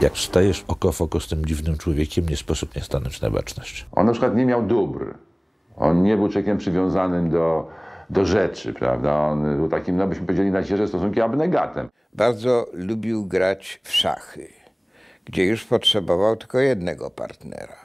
Jak stajesz oko w oko z tym dziwnym człowiekiem, nie sposób nie stanąć na baczność. On na przykład nie miał dóbr. On nie był człowiekiem przywiązanym do, do rzeczy, prawda? On był takim, no byśmy powiedzieli na sierze stosunki abnegatem. Bardzo lubił grać w szachy, gdzie już potrzebował tylko jednego partnera,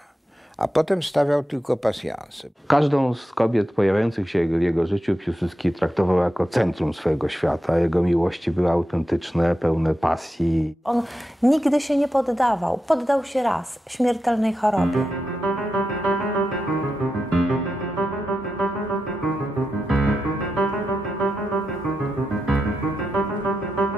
a potem stawiał tylko pasjanse. Każdą z kobiet pojawiających się w jego życiu Piłsudski traktował jako centrum swojego świata. Jego miłości były autentyczne, pełne pasji. On nigdy się nie poddawał. Poddał się raz śmiertelnej chorobie.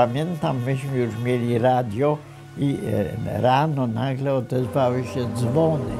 Pamiętam, myśmy już mieli radio i e, rano nagle odezwały się dzwony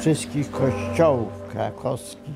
wszystkich kościołów krakowskich,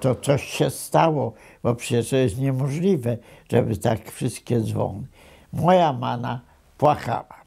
to coś się stało, bo przecież to jest niemożliwe, żeby tak wszystkie dzwony. Moja mana płakała.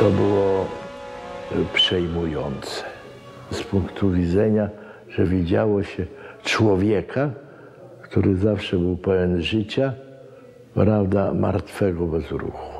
To było przejmujące z punktu widzenia, że widziało się człowieka, który zawsze był pełen życia, prawda, martwego bez ruchu.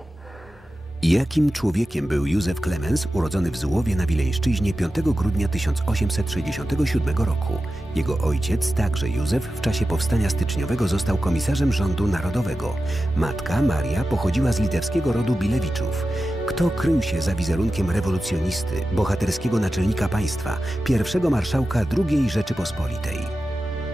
Jakim człowiekiem był Józef Klemens, urodzony w Złowie na Wileńszczyźnie 5 grudnia 1867 roku? Jego ojciec, także Józef, w czasie powstania styczniowego został komisarzem rządu narodowego. Matka, Maria, pochodziła z litewskiego rodu Bilewiczów. Kto krył się za wizerunkiem rewolucjonisty, bohaterskiego naczelnika państwa, pierwszego marszałka II Rzeczypospolitej?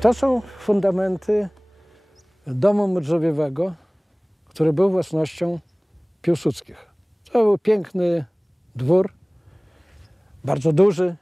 To są fundamenty domu Modrzowiowego, który był własnością Piłsudskich. To był piękny dwór, bardzo duży.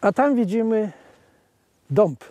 A tam widzimy dąb.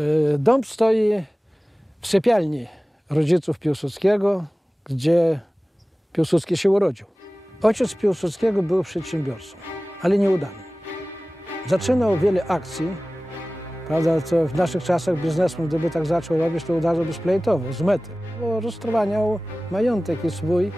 Y, Dąb stoi w sypialni rodziców Piłsudskiego, gdzie Piłsudski się urodził. Ojciec Piłsudskiego był przedsiębiorcą, ale nieudanym. Zaczynał wiele akcji, prawda, co w naszych czasach biznesmen, gdyby tak zaczął robić, to od razu by splejtował, z mety. Bo roztrwaniał majątek i swój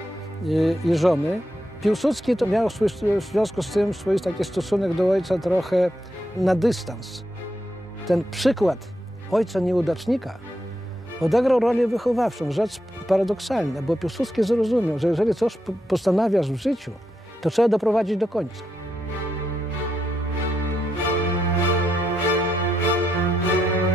i, i żony. Piłsudski to miał swój, w związku z tym swój taki stosunek do ojca trochę na dystans. Ten przykład ojca nieudacznika odegrał rolę wychowawczą, rzecz paradoksalna, bo Piłsudski zrozumiał, że jeżeli coś po- postanawiasz w życiu, to trzeba doprowadzić do końca.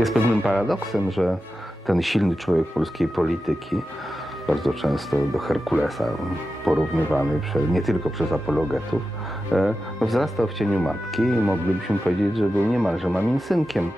Jest pewnym paradoksem, że ten silny człowiek polskiej polityki, bardzo często do Herkulesa porównywany nie tylko przez apologetów, e, wzrastał w cieniu matki i moglibyśmy powiedzieć, że był niemalże mamin synkiem.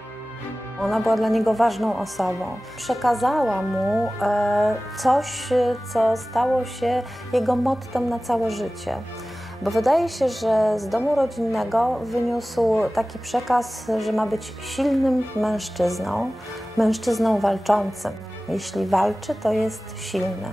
Ona była dla niego ważną osobą. Przekazała mu e, coś, co stało się jego mottem na całe życie. Bo wydaje się, że z domu rodzinnego wyniósł taki przekaz, że ma być silnym mężczyzną, mężczyzną walczącym. Jeśli walczy, to jest silny.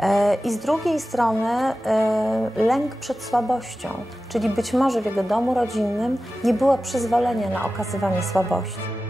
E, I z drugiej strony e, lęk przed słabością, czyli być może w jego domu rodzinnym nie było przyzwolenia na okazywanie słabości.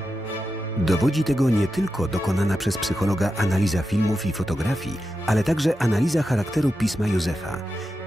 Dowodzi tego nie tylko dokonana przez psychologa analiza filmów i fotografii, ale także analiza charakteru pisma Józefa.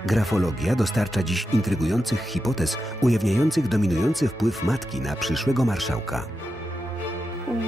Grafologia dostarcza dziś intrygujących hipotez ujawniających dominujący wpływ matki na przyszłego marszałka.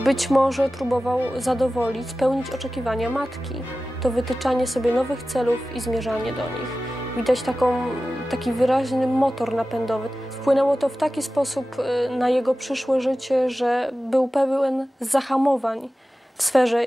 Być może próbował zadowolić, spełnić oczekiwania matki. To wytyczanie sobie nowych celów i zmierzanie do nich. Widać taką, taki wyraźny motor napędowy. Wpłynęło to w taki sposób y, na jego przyszłe życie, że był pełen zahamowań w sferze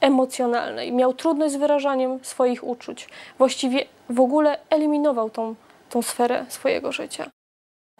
emocjonalnej. Miał trudność z wyrażaniem swoich uczuć. Właściwie w ogóle eliminował tą, tą sferę swojego życia.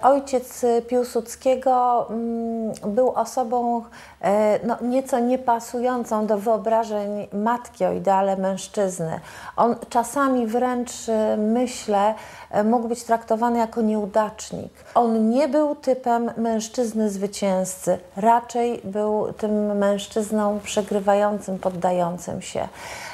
Ojciec Piłsudskiego mm, był osobą e, no, nieco niepasującą do wyobrażeń matki o ideale mężczyzny. On czasami wręcz, e, myślę, e, mógł być traktowany jako nieudacznik. On nie był typem mężczyzny zwycięzcy, raczej był tym mężczyzną przegrywającym, poddającym się.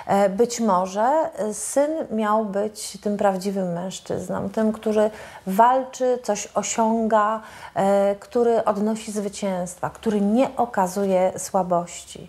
E, Być może e, syn miał być tym prawdziwym mężczyzną, tym, który walczy, coś osiąga, e, który odnosi zwycięstwa, który nie okazuje słabości.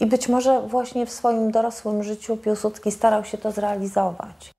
I być może właśnie w swoim dorosłym życiu Piłsudski starał się to zrealizować.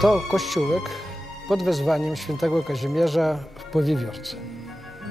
To kościółek pod wezwaniem świętego Kazimierza w Powiewiórce.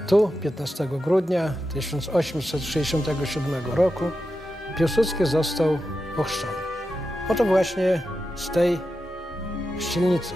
Tu 15 grudnia 1867 roku Piłsudski został ochrzczony. Oto właśnie z tej ścielnicy.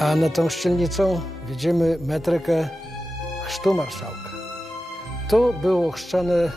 A nad tą ścielnicą widzimy metrykę chrztu marszałka. Tu było ochrzczone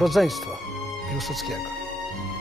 rodzeństwo Piłsudskiego,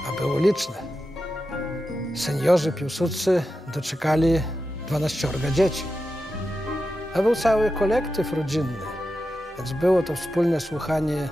a było liczne. Seniorzy piłsudscy doczekali 12 dzieci. A był cały kolektyw rodzinny, więc było to wspólne słuchanie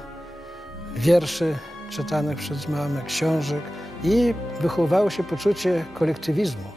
wierszy czytanych przez mamę, książek i wychowywało się poczucie kolektywizmu,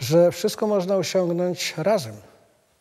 że wszystko można osiągnąć razem.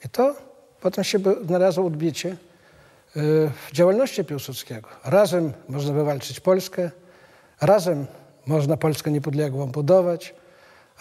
I to potem się znalazło odbicie y, w działalności Piłsudskiego. Razem można wywalczyć Polskę, razem można Polskę niepodległą budować,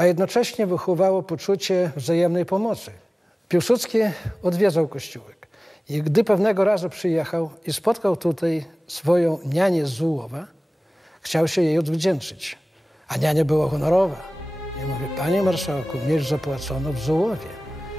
a jednocześnie wychowało poczucie wzajemnej pomocy. Piłsudski odwiedzał kościółek i gdy pewnego razu przyjechał i spotkał tutaj swoją nianię z Zułowa, chciał się jej odwdzięczyć. A niania była honorowa. I mówi, panie marszałku, mieć zapłacono w Zułowie.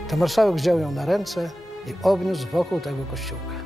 To marszałek wziął ją na ręce i obniósł wokół tego kościółka.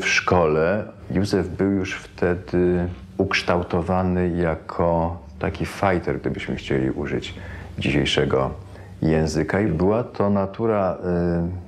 W szkole Józef był już wtedy ukształtowany jako taki fighter, gdybyśmy chcieli użyć dzisiejszego języka. I była to natura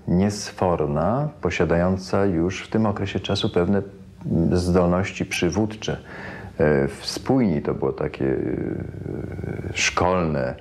y, niesforna, posiadająca już w tym okresie czasu pewne zdolności przywódcze. Y, w spójni to było takie y, szkolne,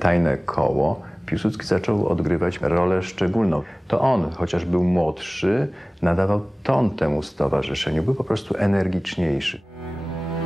tajne koło. Piłsudski zaczął odgrywać rolę szczególną. To on, chociaż był młodszy, nadawał ton temu stowarzyszeniu, był po prostu energiczniejszy.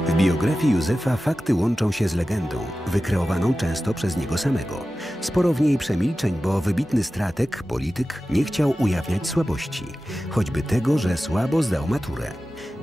W biografii Józefa fakty łączą się z legendą, wykreowaną często przez niego samego. Sporo w niej przemilczeń, bo wybitny strateg, polityk nie chciał ujawniać słabości, choćby tego, że słabo zdał maturę.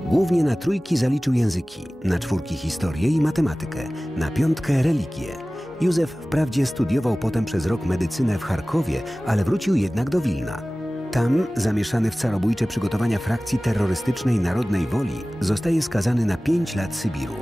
Głównie na trójki zaliczył języki, na czwórki historię i matematykę, na piątkę religię. Józef wprawdzie studiował potem przez rok medycynę w Charkowie, ale wrócił jednak do Wilna. Tam, zamieszany w carobójcze przygotowania frakcji terrorystycznej Narodnej Woli, zostaje skazany na pięć lat Sybiru.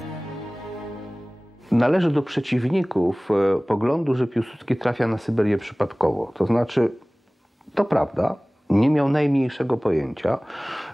Należy do przeciwników e, poglądu, że Piłsudski trafia na Syberię przypadkowo. To znaczy, to prawda, nie miał najmniejszego pojęcia,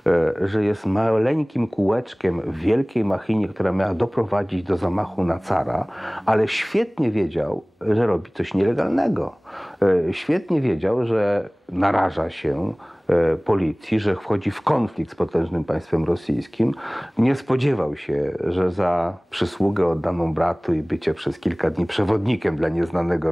e, że jest maleńkim kółeczkiem w wielkiej machinie, która miała doprowadzić do zamachu na cara, ale świetnie wiedział, że robi coś nielegalnego. E, Świetnie wiedział, że naraża się e, policji, że wchodzi w konflikt z potężnym państwem rosyjskim. Nie spodziewał się, że za przysługę oddaną bratu i bycie przez kilka dni przewodnikiem dla nieznanego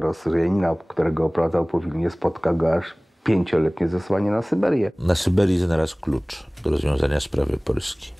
Rosjanina, którego oprowadzał po Wilnie, spotka go aż pięcioletnie zesłanie na Syberię. Na Syberii znalazł klucz do rozwiązania sprawy Polski.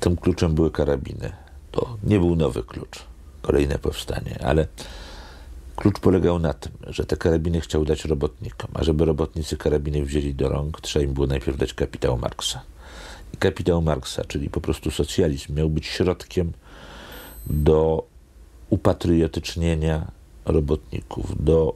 Tym kluczem były karabiny. To nie był nowy klucz, kolejne powstanie, ale klucz polegał na tym, że te karabiny chciał dać robotnikom, a żeby robotnicy karabiny wzięli do rąk, trzeba im było najpierw dać kapitał Marksa. I kapitał Marksa, czyli po prostu socjalizm, miał być środkiem do upatriotycznienia robotników, do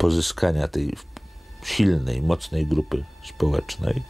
pozyskania tej silnej, mocnej grupy społecznej,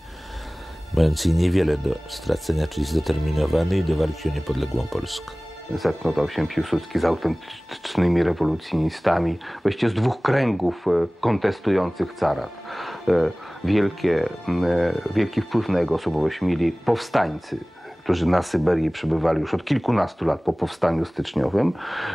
mającej niewiele do stracenia, czyli zdeterminowanej do walki o niepodległą Polskę. Zetknął się Piłsudski z autentycznymi rewolucjonistami, właściwie z dwóch kręgów e, kontestujących carat. e, wielkie, e, wielki wpływ na jego osobowość mieli powstańcy, którzy na Syberii przebywali już od kilkunastu lat po powstaniu styczniowym,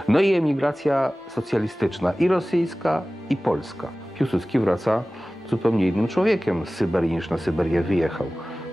no i emigracja socjalistyczna i rosyjska, i polska. Piłsudski wraca zupełnie innym człowiekiem z Syberii niż na Syberię wyjechał.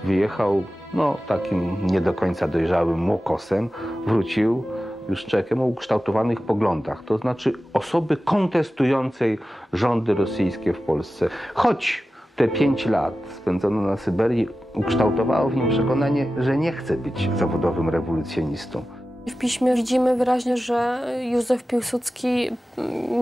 Wyjechał no, takim nie do końca dojrzałym młokosem, wrócił już człowiekiem o ukształtowanych poglądach, to znaczy osoby kontestującej rządy rosyjskie w Polsce. Choć te pięć lat spędzone na Syberii ukształtowało w nim przekonanie, że nie chce być zawodowym rewolucjonistą. W piśmie widzimy wyraźnie, że Józef Piłsudski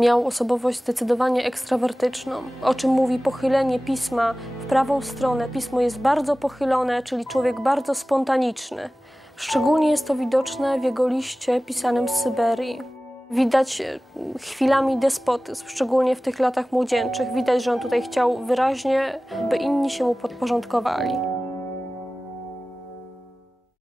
miał osobowość zdecydowanie ekstrawertyczną, o czym mówi pochylenie pisma w prawą stronę. Pismo jest bardzo pochylone, czyli człowiek bardzo spontaniczny. Szczególnie jest to widoczne w jego liście pisanym z Syberii. Widać e, chwilami despotyzm, szczególnie w tych latach młodzieńczych. Widać, że on tutaj chciał wyraźnie, by inni się mu podporządkowali.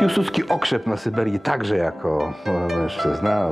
Piłsudski okrzep na Syberii także jako mężczyzna.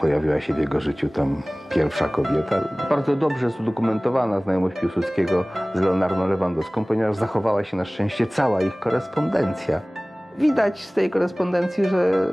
Pojawiła się w jego życiu tam pierwsza kobieta. Bardzo dobrze jest udokumentowana znajomość Piłsudskiego z Leonardą Lewandowską, ponieważ zachowała się na szczęście cała ich korespondencja. Widać z tej korespondencji, że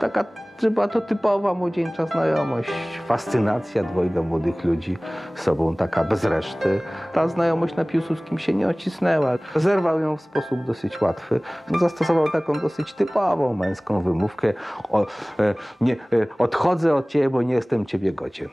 taka że była to typowa młodzieńcza znajomość, fascynacja dwojga młodych ludzi z sobą, taka bez reszty. Ta znajomość na Piłsudskim się nie ocisnęła. Zerwał ją w sposób dosyć łatwy. Zastosował taką dosyć typową męską wymówkę. O, e, nie, e, odchodzę od ciebie, bo nie jestem ciebie godzien.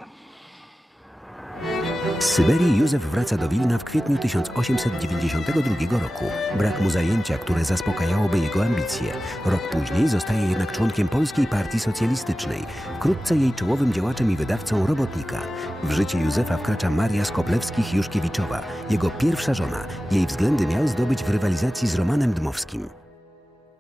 Z Syberii Józef wraca do Wilna w kwietniu 1892 roku. Brak mu zajęcia, które zaspokajałoby jego ambicje. Rok później zostaje jednak członkiem Polskiej Partii Socjalistycznej, wkrótce jej czołowym działaczem i wydawcą robotnika. W życie Józefa wkracza Maria Skoplewskich-Juszkiewiczowa, jego pierwsza żona. Jej względy miał zdobyć w rywalizacji z Romanem Dmowskim.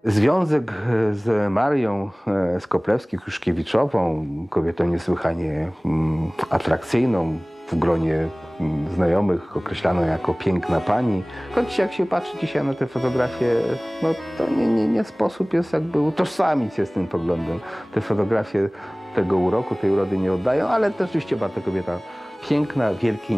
Związek z Marią e, Skoplewską-Kruszkiewiczową, kobietą niesłychanie mm, atrakcyjną, w gronie mm, znajomych określano jako piękna pani. Choć jak się patrzy dzisiaj na te fotografie, no to nie, nie, nie sposób jest jakby utożsamić się z tym poglądem. Te fotografie tego uroku, tej urody nie oddają, ale też rzeczywiście była kobieta piękna, wielkiej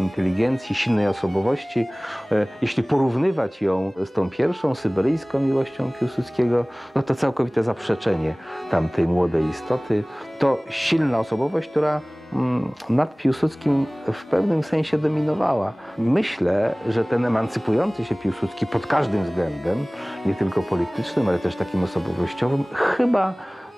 inteligencji, silnej osobowości. E, Jeśli porównywać ją z tą pierwszą syberyjską miłością Piłsudskiego, no to całkowite zaprzeczenie tamtej młodej istoty. To silna osobowość, która mm, nad Piłsudskim w pewnym sensie dominowała. Myślę, że ten emancypujący się Piłsudski pod każdym względem, nie tylko politycznym, ale też takim osobowościowym, chyba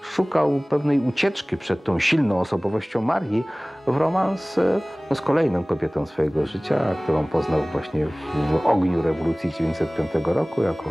szukał pewnej ucieczki przed tą silną osobowością Marii w romans e, no, z kolejną kobietą swojego życia, którą poznał właśnie w ogniu rewolucji 1905 roku jako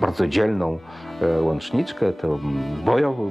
bardzo dzielną e, łączniczkę, to bojową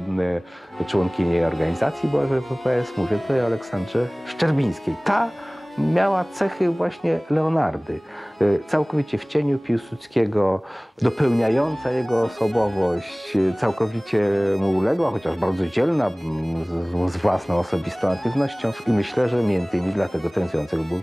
e, członkinię organizacji bojowej PPS. Mówię tutaj o Aleksandrze Szczerbińskiej. Ta miała cechy właśnie Leonardy. Y, Całkowicie w cieniu Piłsudskiego, dopełniająca jego osobowość, y, całkowicie mu uległa, chociaż bardzo dzielna, z, z własną osobistą aktywnością. I myślę, że między innymi dlatego ten związek był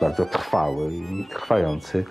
bardzo trwały i trwający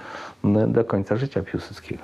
do końca życia Piłsudskiego.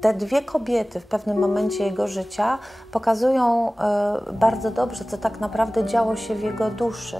Te dwie kobiety w pewnym momencie jego życia pokazują e, bardzo dobrze, co tak naprawdę działo się w jego duszy.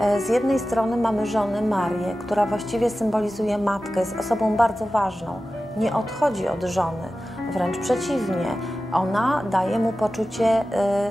E, Z jednej strony mamy żonę Marię, która właściwie symbolizuje matkę, jest osobą bardzo ważną. Nie odchodzi od żony, wręcz przeciwnie. Ona daje mu poczucie e,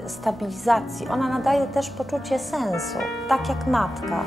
stabilizacji, ona nadaje też poczucie sensu, tak jak matka.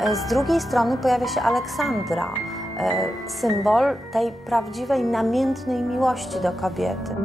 E, Z drugiej strony pojawia się Aleksandra, symbol tej prawdziwej, namiętnej miłości do kobiety.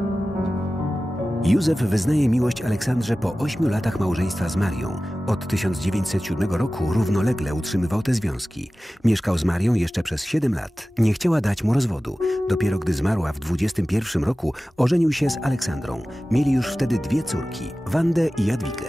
Józef wyznaje miłość Aleksandrze po ośmiu latach małżeństwa z Marią. Od 1907 roku równolegle utrzymywał te związki. Mieszkał z Marią jeszcze przez 7 lat. Nie chciała dać mu rozwodu. Dopiero gdy zmarła w 21 roku, ożenił się z Aleksandrą. Mieli już wtedy dwie córki, Wandę i Jadwigę.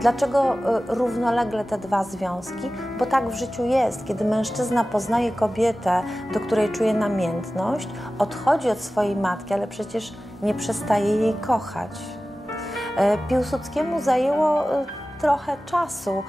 Dlaczego y, równolegle te dwa związki? Bo tak w życiu jest. Kiedy mężczyzna poznaje kobietę, do której czuje namiętność, odchodzi od swojej matki, ale przecież nie przestaje jej kochać. Y, Piłsudskiemu zajęło y, trochę czasu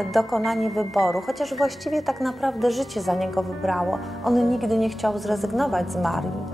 y, dokonanie wyboru, chociaż właściwie tak naprawdę życie za niego wybrało. On nigdy nie chciał zrezygnować z Marii.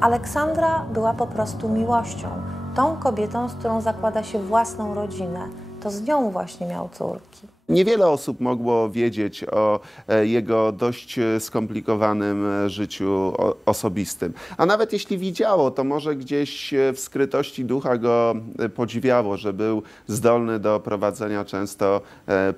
Aleksandra była po prostu miłością, tą kobietą, z którą zakłada się własną rodzinę. To z nią właśnie miał córki. Niewiele osób mogło wiedzieć o e, jego dość e, skomplikowanym e, życiu osobistym. A nawet jeśli widziało, to może gdzieś w skrytości ducha go podziwiało, że był zdolny do prowadzenia często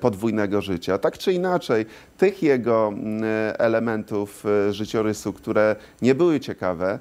podwójnego życia. Tak czy inaczej, tych jego mm, elementów życiorysu, które nie były ciekawe,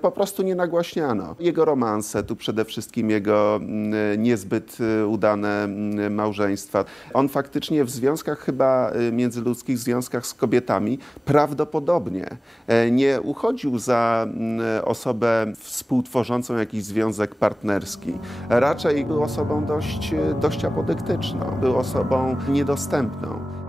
po prostu nie nagłaśniano. Jego romanse, tu przede wszystkim jego mm, niezbyt udane mm, małżeństwa. On faktycznie w związkach chyba e, międzyludzkich, związkach z kobietami prawdopodobnie e, nie uchodził za mm, osobę współtworzącą jakiś związek partnerski. Raczej był osobą dość, dość apodyktyczną, był osobą niedostępną.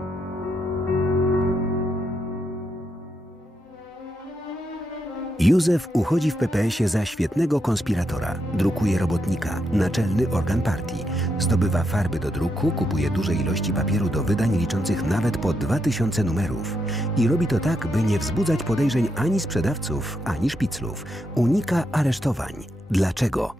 Józef uchodzi w PPS-ie za świetnego konspiratora, drukuje robotnika, naczelny organ partii, zdobywa farby do druku, kupuje duże ilości papieru do wydań liczących nawet po 2000 numerów i robi to tak, by nie wzbudzać podejrzeń ani sprzedawców, ani szpiclów. Unika aresztowań. Dlaczego?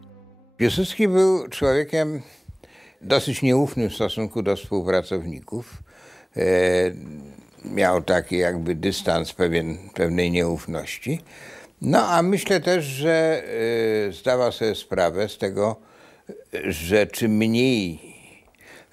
Piłsudski był człowiekiem dosyć nieufnym w stosunku do współpracowników. E, miał taki jakby dystans pewien, pewnej nieufności. No a myślę też, że e, zdawał sobie sprawę z tego, że czym mniej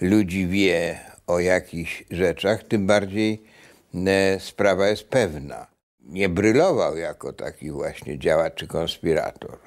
ludzi wie o jakichś rzeczach, tym bardziej e, sprawa jest pewna. Nie brylował jako taki właśnie działacz czy konspirator.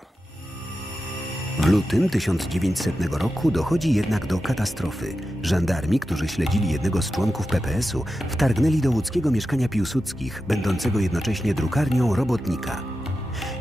W lutym 1900 roku dochodzi jednak do katastrofy. Żandarmi, którzy śledzili jednego z członków PPS-u, wtargnęli do łódzkiego mieszkania Piłsudskich, będącego jednocześnie drukarnią robotnika.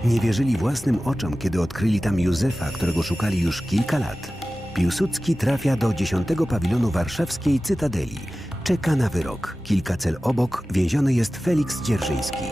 Nie wierzyli własnym oczom, kiedy odkryli tam Józefa, którego szukali już kilka lat. Piłsudski trafia do 10 pawilonu warszawskiej Cytadeli. Czeka na wyrok. Kilka cel obok więziony jest Felix Dzierżyński.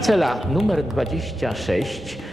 Cela numer 26 y,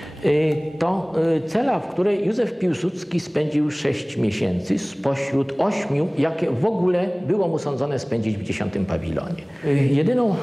to y, cela, w której Józef Piłsudski spędził 6 miesięcy spośród 8, jakie w ogóle było mu sądzone spędzić w 10 pawilonie. Y, Jedyną y,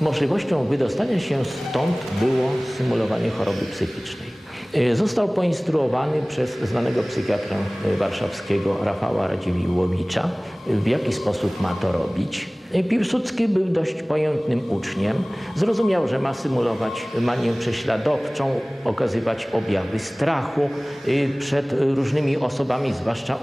możliwością wydostania się stąd było symulowanie choroby psychicznej. Y, Został poinstruowany przez znanego psychiatrę y, warszawskiego Rafała Radziwiłłowicza, y, w jaki sposób ma to robić. Y, Piłsudski był dość pojętnym uczniem. Zrozumiał, że ma symulować manię prześladowczą, okazywać objawy strachu y, przed różnymi osobami, zwłaszcza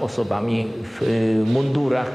osobami w y, mundurach.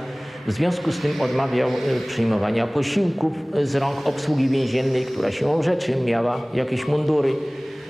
W związku z tym odmawiał przyjmowania posiłków z rąk obsługi więziennej, która siłą rzeczy miała jakieś mundury.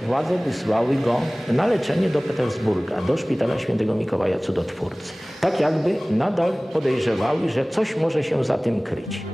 Władze wysłały go na leczenie do Petersburga, do szpitala świętego Mikołaja Cudotwórcy. Tak jakby nadal podejrzewały, że coś może się za tym kryć.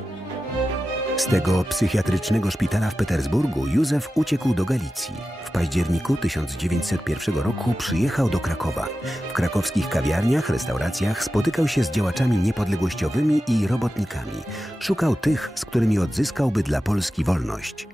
Z tego psychiatrycznego szpitala w Petersburgu Józef uciekł do Galicji. W październiku 1901 roku przyjechał do Krakowa. W krakowskich kawiarniach, restauracjach spotykał się z działaczami niepodległościowymi i robotnikami. Szukał tych, z którymi odzyskałby dla Polski wolność.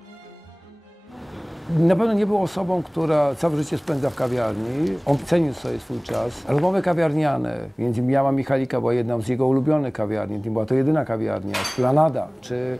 Na pewno nie był osobą, która całe życie spędza w kawiarni. On cenił sobie swój czas. Rozmowy kawiarniane, między innymi Jama Michalika była jedną z jego ulubionych kawiarni. Nie była to jedyna kawiarnia. Planada, czy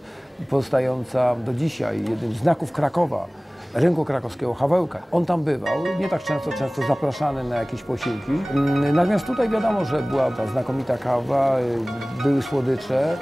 pozostająca do dzisiaj, jednym z znaków Krakowa, rynku krakowskiego, Hawełka. On tam bywał, nie tak często, często zapraszany na jakieś posiłki. Mm, Natomiast tutaj wiadomo, że była ta znakomita kawa, y, były słodycze,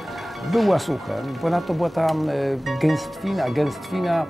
był łasuchem. Ponadto była tam y, gęstwina, gęstwina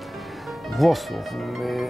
głosów,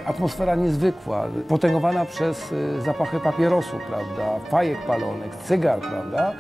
y, atmosfera niezwykła, potęgowana przez y, zapachy papierosów, prawda, fajek palonych, cygar, prawda,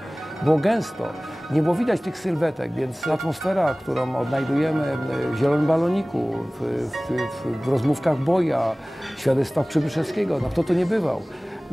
było gęsto. Nie było widać tych sylwetek, więc atmosfera, którą odnajdujemy y, w Zielonym Baloniku, w, w, w, rozmówkach Boja, świadectwach Przybyszewskiego, no kto to nie bywał?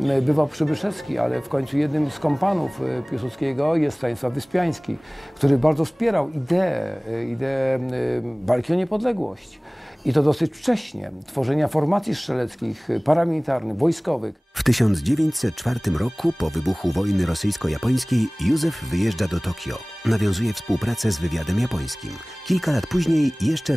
Y, Bywał Przybyszewski, ale w końcu jednym z kompanów y, Piłsudskiego jest Stanisław Wyspiański, który bardzo wspierał ideę, y, ideę y, walki o niepodległość. I to dosyć wcześnie, tworzenia formacji strzeleckich, paramilitarnych, wojskowych. W 1904 roku, po wybuchu wojny rosyjsko-japońskiej, Józef wyjeżdża do Tokio. Nawiązuje współpracę z wywiadem japońskim. Kilka lat później jeszcze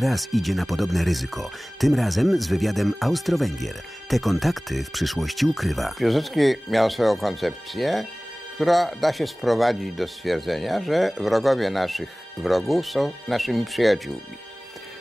raz idzie na podobne ryzyko. Tym razem z wywiadem Austro-Węgier. Te kontakty w przyszłości ukrywa. Piłsudski miał swoją koncepcję, która da się sprowadzić do stwierdzenia, że wrogowie naszych wrogów są naszymi przyjaciółmi.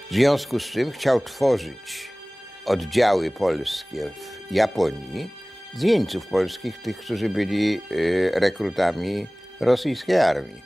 W związku z czym chciał tworzyć oddziały polskie w Japonii z jeńców polskich, tych, którzy byli y, rekrutami rosyjskiej armii.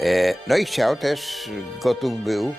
E, No i chciał też, gotów był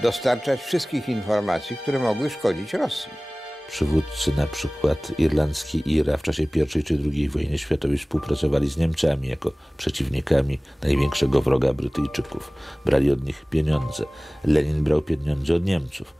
dostarczać wszystkich informacji, które mogły szkodzić Rosji. Przywódcy na przykład irlandzki i IRA w czasie I czy II wojny światowej współpracowali z Niemcami jako przeciwnikami największego wroga Brytyjczyków. Brali od nich pieniądze. Lenin brał pieniądze od Niemców.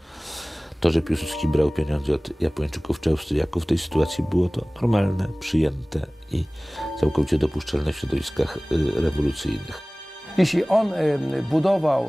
To, że Piłsudski brał pieniądze od Japończyków czy Austriaków w tej sytuacji było to normalne, przyjęte i całkowicie dopuszczalne w środowiskach y, rewolucyjnych. Jeśli on budował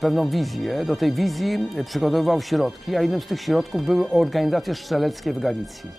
pewną wizję, do tej wizji przygotowywał środki, a jednym z tych środków były organizacje strzeleckie w Galicji.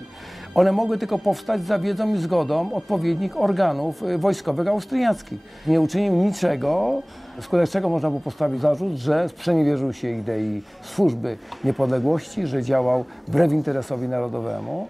One mogły tylko powstać za wiedzą i zgodą odpowiednich organów y, wojskowych austriackich. Nie uczynił niczego, wskutek czego można było postawić zarzut, że sprzeniewierzył się idei służby niepodległości, że działał wbrew interesowi narodowemu,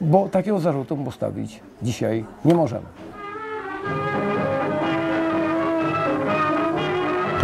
bo takiego zarzutu postawić dzisiaj nie możemy.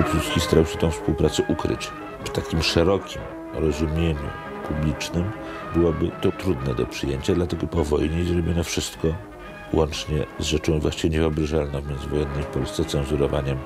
Piłsudski starał się tą współpracę ukryć. W takim szerokim rozumieniu publicznym byłoby to trudne do przyjęcia, dlatego po wojnie zrobiono wszystko, łącznie z rzeczą właściwie niewyobrażalną w międzywojennej Polsce, cenzurowaniem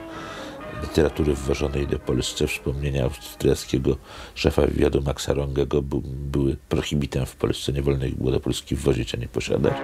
literatury wwożonej do Polsce. Wspomnienia austriackiego szefa wywiadu Maxa Rongego były prohibitem w Polsce. Nie wolno ich było do Polski wwozić, a nie posiadać.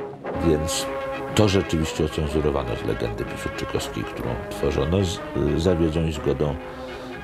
Więc to rzeczywiście ocenzurowano z legendy piłsudczykowskiej, którą tworzono z, za wiedzą i zgodą,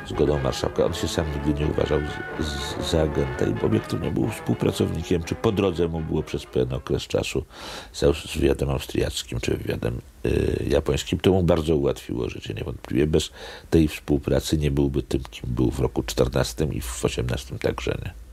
zgodą marszałka. On się sam nigdy nie uważał z, z, za agenta i obiektywnie był współpracownikiem, czy po drodze mu było przez pewien okres czasu z wywiadem austriackim, czy wywiadem y, japońskim. To mu bardzo ułatwiło życie. Niewątpliwie bez tej współpracy nie byłby tym, kim był w roku 14 i w 18 także nie.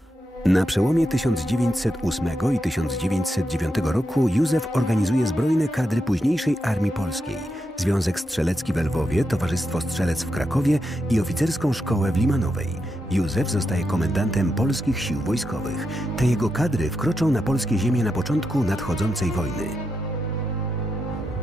Na przełomie 1908 i 1909 roku Józef organizuje zbrojne kadry późniejszej Armii Polskiej, Związek Strzelecki w Lwowie, Towarzystwo Strzelec w Krakowie i Oficerską Szkołę w Limanowej. Józef zostaje komendantem polskich sił wojskowych. Te jego kadry wkroczą na polskie ziemie na początku nadchodzącej wojny.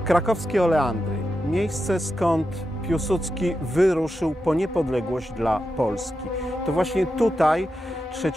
Krakowskie Oleandry, miejsce skąd Piłsudski wyruszył po niepodległość dla Polski. To właśnie tutaj 3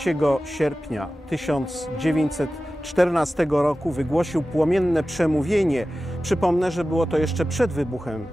sierpnia 1914 roku wygłosił płomienne przemówienie. Przypomnę, że było to jeszcze przed wybuchem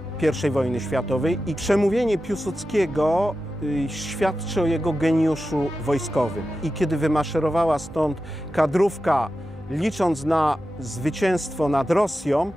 I wojny światowej i przemówienie Piłsudskiego y, świadczy o jego geniuszu wojskowym. I kiedy wymaszerowała stąd kadrówka, licząc na zwycięstwo nad Rosją,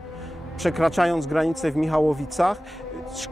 przekraczając granicę w Michałowicach,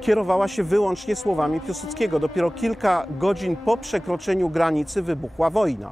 kierowała się wyłącznie słowami Piłsudskiego. Dopiero kilka godzin po przekroczeniu granicy wybuchła wojna.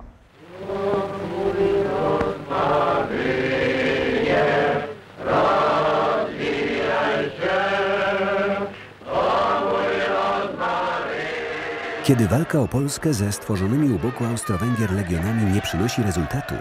Kiedy walka o Polskę ze stworzonymi u boku Austro-Węgier legionami nie przynosi rezultatu,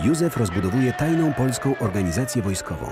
Józef rozbudowuje tajną polską organizację wojskową.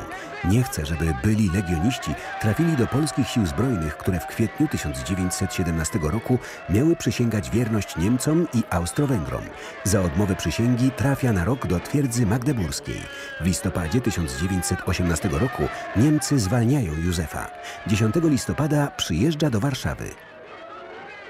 Nie chce, żeby byli legioniści trafili do polskich sił zbrojnych, które w kwietniu 1917 roku miały przysięgać wierność Niemcom i Austro-Węgrom. Za odmowę przysięgi trafia na rok do twierdzy magdeburskiej. W listopadzie 1918 roku Niemcy zwalniają Józefa. 10 listopada przyjeżdża do Warszawy.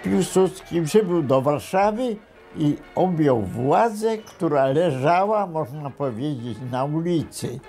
Piłsudski przybył do Warszawy i objął władzę, która leżała, można powiedzieć, na ulicy,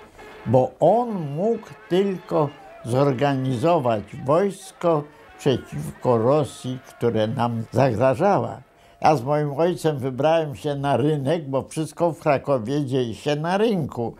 bo on mógł tylko zorganizować wojsko przeciwko Rosji, które nam zagrażała. Ja z moim ojcem wybrałem się na rynek, bo wszystko w Krakowie dzieje się na rynku.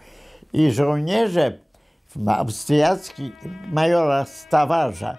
I żołnierze austriacki majora Stawarza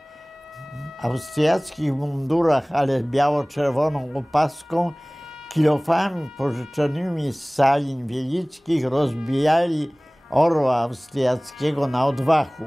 austriackich mundurach, ale biało-czerwoną opaską, kilofami pożyczonymi z salin wielickich rozbijali orła austriackiego na odwachu.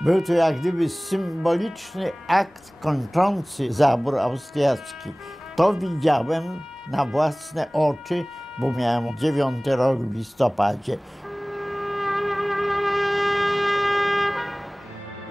Był to jak gdyby symboliczny akt kończący zabór austriacki. To widziałem na własne oczy, bo miałem dziewiąty rok w listopadzie.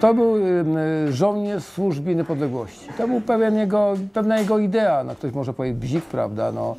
To był y, żołnierz służby niepodległości. To był pewien jego, pewna jego idea, no ktoś może powiedzieć bzik, prawda, no.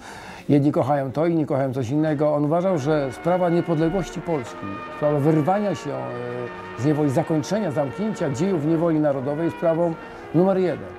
Jedni kochają to, inni kochają coś innego. On uważał, że sprawa niepodległości Polski, sprawa wyrwania się y, z niewoli, zakończenia, zamknięcia dziejów niewoli narodowej jest sprawą numer jeden.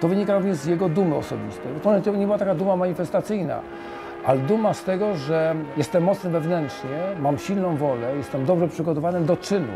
To wynika również z jego dumy osobistej. To nie była taka duma manifestacyjna, ale duma z tego, że jestem mocny wewnętrznie, mam silną wolę, jestem dobrze przygotowany do czynu,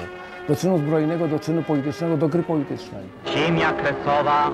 do czynu zbrojnego, do czynu politycznego, do gry politycznej. Ziemia kresowa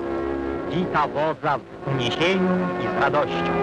wita wodza w uniesieniu i z radością.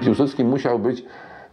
Piłsudski musiał być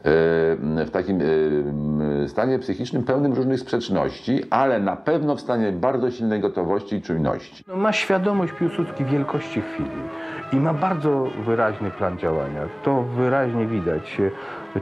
w takim e, stanie psychicznym pełnym różnych sprzeczności, ale na pewno w stanie bardzo silnej gotowości i czujności. No, ma świadomość Piłsudski wielkości chwili i ma bardzo wyraźny plan działania. To wyraźnie widać.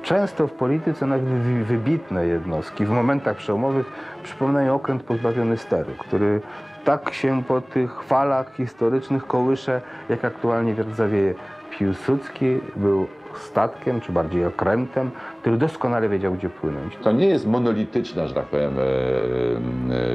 Często w polityce nawet wy- wybitne jednostki w momentach przełomowych przypominają okręt pozbawiony steru, który tak się po tych falach historycznych kołysze, jak aktualnie wiatr zawieje. Piłsudski był statkiem, czy bardziej okrętem, który doskonale wiedział, gdzie płynąć. To nie jest monolityczna, że tak powiem, e,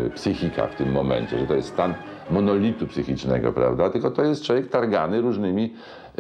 e, psychika w tym momencie, że to jest stan monolitu psychicznego, prawda? Tylko to jest człowiek targany różnymi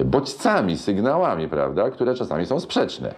bodźcami, sygnałami, prawda? Które czasami są sprzeczne.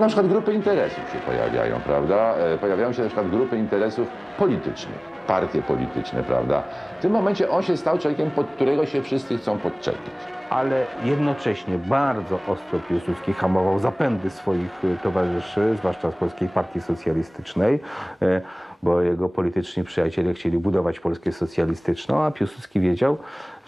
Na przykład grupy interesów się pojawiają, prawda? E, Pojawiają się na przykład grupy interesów politycznych, partie polityczne, prawda? W tym momencie on się stał człowiekiem, pod którego się wszyscy chcą podczepić. Ale jednocześnie bardzo ostro Piłsudski hamował zapędy swoich y, towarzyszy, zwłaszcza z Polskiej Partii Socjalistycznej, e, bo jego polityczni przyjaciele chcieli budować Polskę socjalistyczną, a Piłsudski wiedział,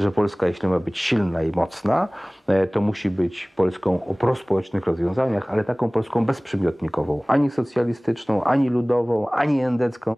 że Polska, jeśli ma być silna i mocna, e, to musi być Polską o prospołecznych rozwiązaniach, ale taką Polską bezprzymiotnikową, ani socjalistyczną, ani ludową, ani endecką.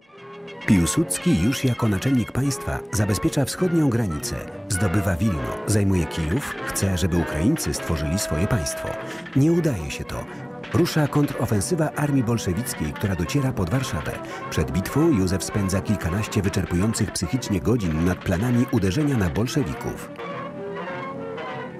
Piłsudski już jako naczelnik państwa zabezpiecza wschodnią granicę, zdobywa Wilno, zajmuje Kijów, chce, żeby Ukraińcy stworzyli swoje państwo. Nie udaje się to. Rusza kontrofensywa armii bolszewickiej, która dociera pod Warszawę. Przed bitwą Józef spędza kilkanaście wyczerpujących psychicznie godzin nad planami uderzenia na bolszewików.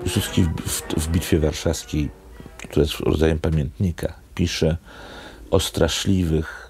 Piłsudski w, w, Bitwie Warszawskiej, która jest rodzajem pamiętnika, pisze o straszliwych,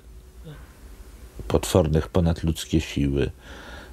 potwornych, ponadludzkie siły,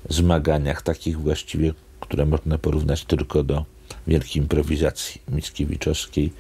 zmaganiach, takich właściwie, które można porównać tylko do wielkiej improwizacji Mickiewiczowskiej,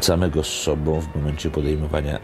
samego z sobą w momencie podejmowania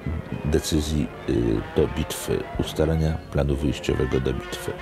decyzji y, do bitwy, ustalenia planu wyjściowego do bitwy.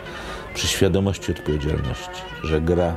Przy świadomości odpowiedzialności, że gra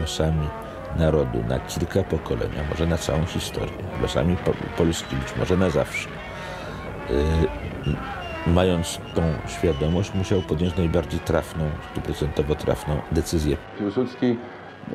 losami narodu na kilka pokoleń, a może na całą historię, losami po, Polski być może na zawsze. Y, mając tą świadomość, musiał podjąć najbardziej trafną, stuprocentowo trafną decyzję. Piłsudski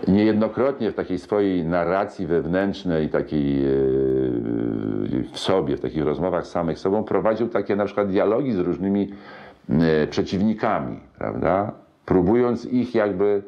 niejednokrotnie w takiej swojej narracji wewnętrznej, takiej e, w sobie, w takich rozmowach samych sobą, prowadził takie na przykład dialogi z różnymi e, przeciwnikami, prawda? Próbując ich jakby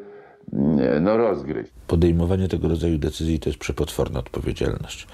e, no, rozgryźć. Podejmowanie tego rodzaju decyzji to jest przepotworna odpowiedzialność.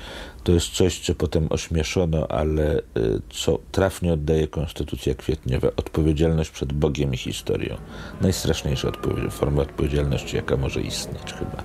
To jest coś, co potem ośmieszono, ale y, co trafnie oddaje Konstytucja Kwietniowa. Odpowiedzialność przed Bogiem i historią. Najstraszniejsza forma odpowiedzialności, jaka może istnieć chyba.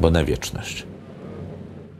Bo na wieczność.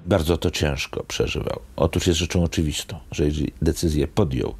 Bardzo to ciężko przeżywał. Otóż jest rzeczą oczywistą, że jeżeli decyzję podjął,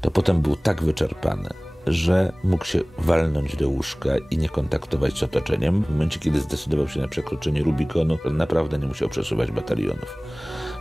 to potem był tak wyczerpany, że mógł się walnąć do łóżka i nie kontaktować z otoczeniem. W momencie, kiedy zdecydował się na przekroczenie Rubikonu, naprawdę nie musiał przesuwać batalionów.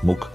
Mógł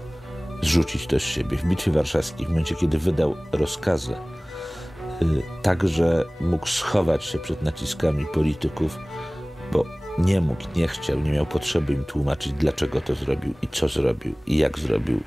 zrzucić to z siebie. W Bitwie Warszawskiej, w momencie, kiedy wydał rozkazy, y, także mógł schować się przed naciskami polityków, bo nie mógł, nie chciał, nie miał potrzeby im tłumaczyć, dlaczego to zrobił i co zrobił i jak zrobił.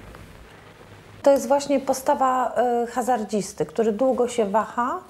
To jest właśnie postawa y, hazardzisty, który długo się waha,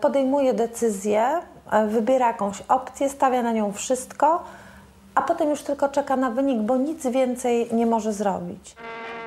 podejmuje decyzję, y, wybiera jakąś opcję, stawia na nią wszystko, a potem już tylko czeka na wynik, bo nic więcej nie może zrobić.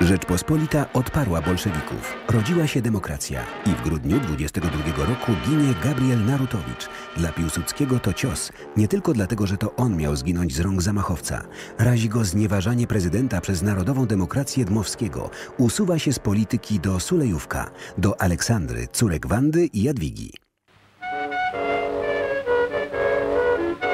Rzeczpospolita odparła bolszewików. Rodziła się demokracja i w grudniu 22 roku ginie Gabriel Narutowicz. Dla Piłsudskiego to cios, nie tylko dlatego, że to on miał zginąć z rąk zamachowca. Razi go znieważanie prezydenta przez Narodową Demokrację Dmowskiego. Usuwa się z polityki do Sulejówka, do Aleksandry, córek Wandy i Jadwigi.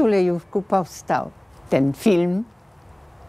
Sulejówku powstał ten film,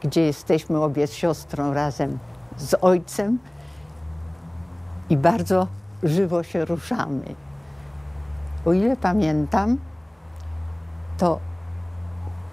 gdzie jesteśmy obie z siostrą razem z ojcem i bardzo żywo się ruszamy. O ile pamiętam, to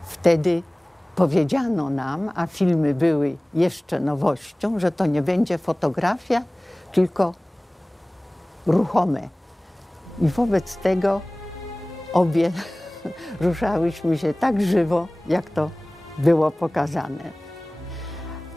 Wtedy powiedziano nam, a filmy były jeszcze nowością, że to nie będzie fotografia, tylko ruchome. I wobec tego obie ruszałyśmy się tak żywo, jak to było pokazane.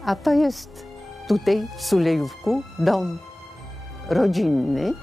A to jest tutaj w Sulejówku dom rodzinny,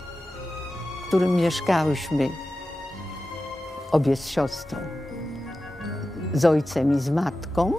w którym mieszkałyśmy obie z siostrą, z ojcem i z matką.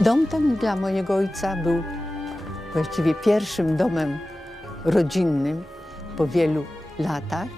Dom ten dla mojego ojca był właściwie pierwszym domem rodzinnym po wielu latach.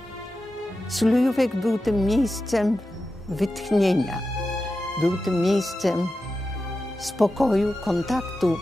Sulejówek był tym miejscem wytchnienia, był tym miejscem spokoju, kontaktu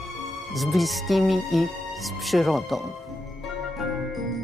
z bliskimi i z przyrodą.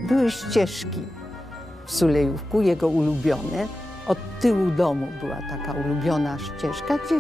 Były ścieżki w Sulejówku, jego ulubione. Od tyłu domu była taka ulubiona ścieżka, gdzie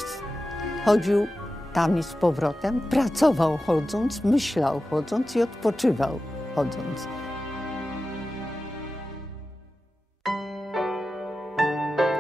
chodził tam i z powrotem, pracował chodząc, myślał chodząc i odpoczywał chodząc.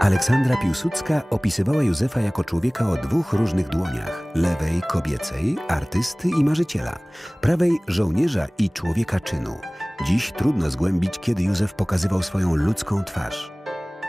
Aleksandra Piłsudska opisywała Józefa jako człowieka o dwóch różnych dłoniach: lewej kobiecej, artysty i marzyciela, prawej żołnierza i człowieka czynu. Dziś trudno zgłębić, kiedy Józef pokazywał swoją ludzką twarz.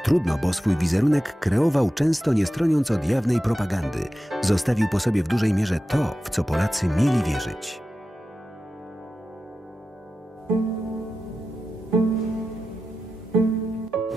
Trudno, bo swój wizerunek kreował często nie stroniąc od jawnej propagandy. Zostawił po sobie w dużej mierze to, w co Polacy mieli wierzyć.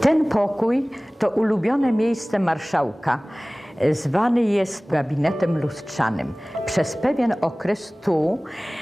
Ten pokój to ulubione miejsce marszałka. Zwany jest gabinetem lustrzanym. Przez pewien okres tu,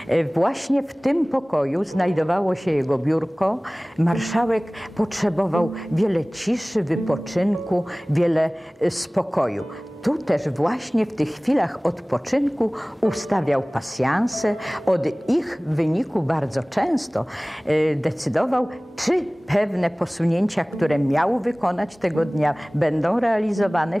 e, właśnie w tym pokoju, znajdowało się jego biurko. Marszałek potrzebował wiele ciszy, wypoczynku, wiele e, spokoju. Tu też właśnie w tych chwilach odpoczynku ustawiał pasjanse. Od ich wyniku bardzo często e, decydował, czy pewne posunięcia, które miał wykonać tego dnia, będą realizowane,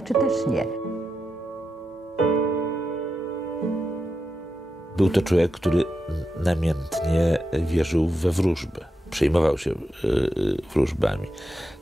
czy też nie. Był to człowiek, który namiętnie wierzył we wróżby. Przejmował się y, y, wróżbami.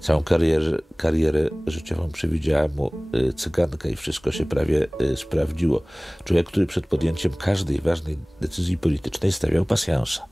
Całą karierę, karierę życiową przewidziała mu y, cyganka i wszystko się prawie sprawdziło. Człowiek, który przed podjęciem każdej ważnej decyzji politycznej stawiał pasjansa.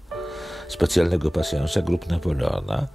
Specjalnego pasjansa grup Napoleona.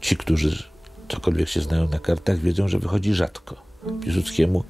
Ci, którzy cokolwiek się znają na kartach, wiedzą, że wychodzi rzadko. Piłsudskiemu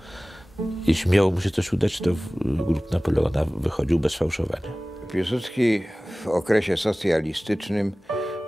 jeśli miało mu się coś udać, to grup Napoleona wychodził bez fałszowania. Piłsudski w okresie socjalistycznym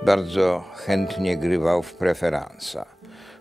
bardzo chętnie grywał w preferansa.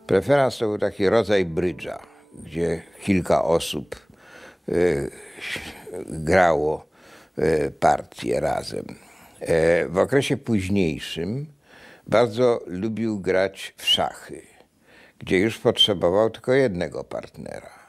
Preferans to był taki rodzaj brydża, gdzie kilka osób y, grało y, partie razem. E, w okresie późniejszym bardzo lubił grać w szachy, gdzie już potrzebował tylko jednego partnera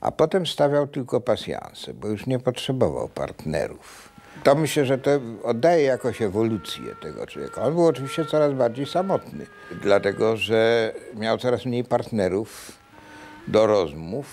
a potem stawiał tylko pasjanse, bo już nie potrzebował partnerów. To myślę, że to oddaje jakoś ewolucję tego człowieka. On był oczywiście coraz bardziej samotny, dlatego że miał coraz mniej partnerów do rozmów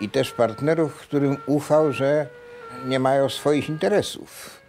i też partnerów, którym ufał, że nie mają swoich interesów.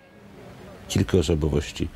Kilka osobowości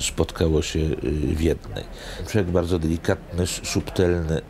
spotkało się y, w jednej. Człowiek bardzo delikatny, subtelny,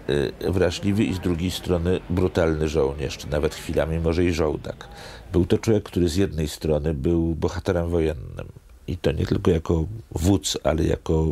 y, wrażliwy i z drugiej strony brutalny żołnierz, czy nawet chwilami może i żołdak. Był to człowiek, który z jednej strony był bohaterem wojennym i to nie tylko jako wódz, ale jako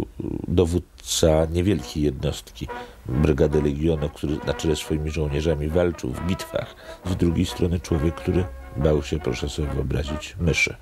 dowódca niewielkiej jednostki, brygady legionu, który na czele swoimi żołnierzami walczył w bitwach. Z drugiej strony człowiek, który bał się, proszę sobie wyobrazić, myszy.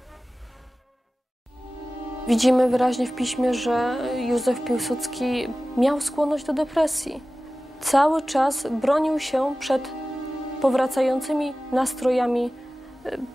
Widzimy wyraźnie w piśmie, że Józef Piłsudski miał skłonność do depresji. Cały czas bronił się przed powracającymi nastrojami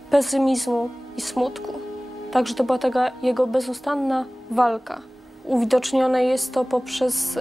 pesymizmu i smutku. Także to była taka jego bezustanna walka. Uwidocznione jest to poprzez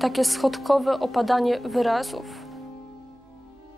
takie schodkowe opadanie wyrazów.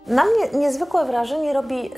Na mnie niezwykłe wrażenie robi y,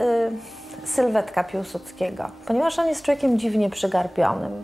sylwetka Piłsudskiego, ponieważ on jest człowiekiem dziwnie przygarbionym.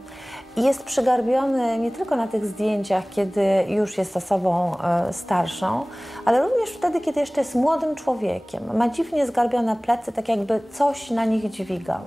Jest przygarbiony nie tylko na tych zdjęciach, kiedy już jest osobą y, starszą, ale również wtedy, kiedy jeszcze jest młodym człowiekiem. Ma dziwnie zgarbione plecy, tak jakby coś na nich dźwigał.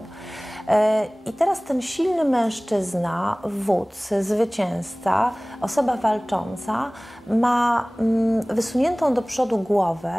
I teraz ten silny mężczyzna, wódz, zwycięzca, osoba walcząca ma mm, wysuniętą do przodu głowę,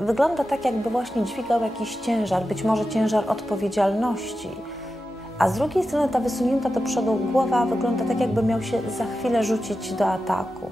wygląda tak, jakby właśnie dźwigał jakiś ciężar, być może ciężar odpowiedzialności. A z drugiej strony ta wysunięta do przodu głowa wygląda tak, jakby miał się za chwilę rzucić do ataku.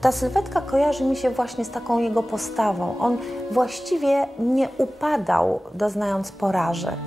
Ta sylwetka kojarzy mi się właśnie z taką jego postawą. On właściwie nie upadał, doznając porażek.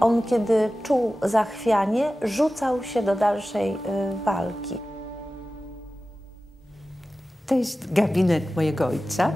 On, kiedy czuł zachwianie, rzucał się do dalszej y, walki. To jest gabinet mojego ojca.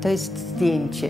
To jest zdjęcie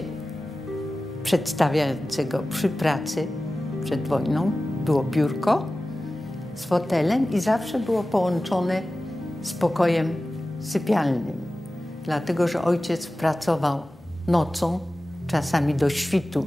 przedstawiającego przy pracy przed wojną. Było biurko z fotelem i zawsze było połączone z pokojem sypialnym. Dlatego, że ojciec pracował nocą, czasami do świtu,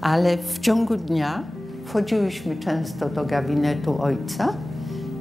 ale w ciągu dnia wchodziłyśmy często do gabinetu ojca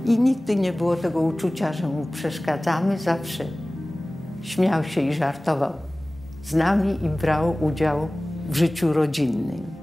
i nigdy nie było tego uczucia, że mu przeszkadzamy. Zawsze śmiał się i żartował z nami i brał udział w życiu rodzinnym.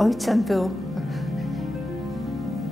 Ojcem był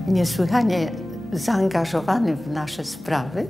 niesłychanie zaangażowany w nasze sprawy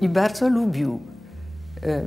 i bardzo lubił e,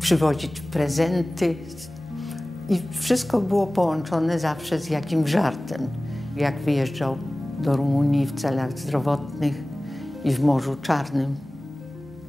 przywozić prezenty. I wszystko było połączone zawsze z jakimś żartem. Jak wyjeżdżał do Rumunii w celach zdrowotnych i w Morzu Czarnym,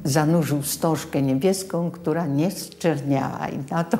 zanurzył wstążkę niebieską, która nie zczerniała. I na to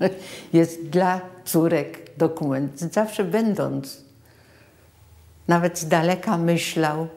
jest dla córek dokument. Zawsze będąc, nawet z daleka myślał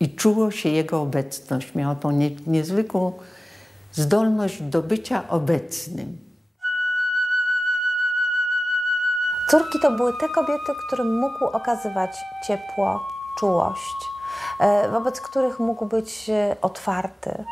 i czuło się jego obecność. Miał tą nie, niezwykłą zdolność do bycia obecnym. Córki to były te kobiety, którym mógł okazywać ciepło, czułość, e, wobec których mógł być e, otwarty,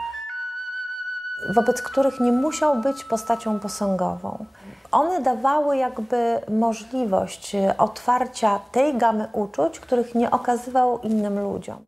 wobec których nie musiał być postacią posągową. One dawały jakby możliwość e, otwarcia tej gamy uczuć, których nie okazywał innym ludziom.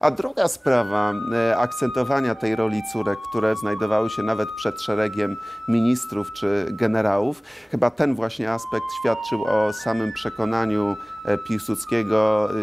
A druga sprawa e, akcentowania tej roli córek, które znajdowały się nawet przed szeregiem ministrów czy generałów, chyba ten właśnie aspekt świadczył o samym przekonaniu e, Piłsudskiego e,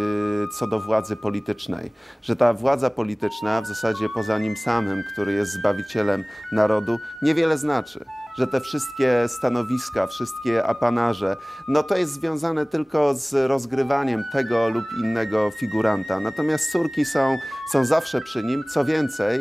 co do władzy politycznej. Że ta władza polityczna w zasadzie poza nim samym, który jest zbawicielem narodu, niewiele znaczy że te wszystkie stanowiska, wszystkie apanarze, no to jest związane tylko z rozgrywaniem tego lub innego figuranta. Natomiast córki są, są zawsze przy nim. Co więcej,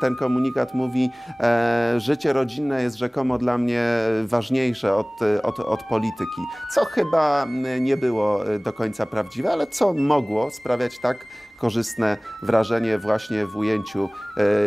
ten komunikat mówi, e, życie rodzinne jest rzekomo dla mnie ważniejsze od, od, od polityki. Co chyba nie było do końca prawdziwe, ale co mogło sprawiać tak korzystne wrażenie właśnie w ujęciu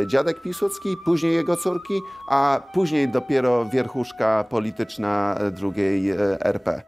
e, dziadek Piłsudski, później jego córki, a później dopiero wierchuszka polityczna drugiej e, RP.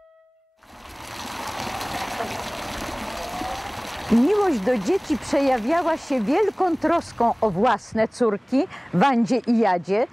Miłość do dzieci przejawiała się wielką troską o własne córki, Wandzie i Jadzie.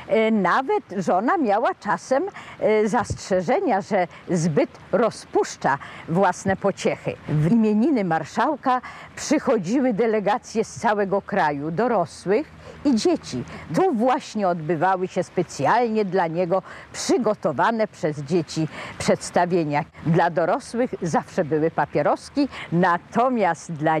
E, nawet żona miała czasem e, zastrzeżenia, że zbyt rozpuszcza własne pociechy. W imieniny marszałka przychodziły delegacje z całego kraju, dorosłych i dzieci. Tu właśnie odbywały się specjalnie dla niego przygotowane przez dzieci przedstawienia. Dla dorosłych zawsze były papieroski, natomiast dla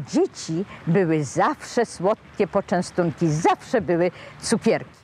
dzieci były zawsze słodkie poczęstunki, zawsze były cukierki.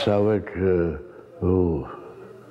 Marszałek e, był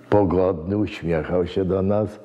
pogodny, uśmiechał się do nas,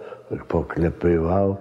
poklepywał.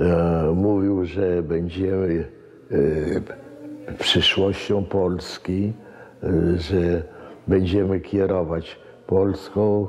E, mówił, że będziemy e, przyszłością Polski, że będziemy kierować Polską,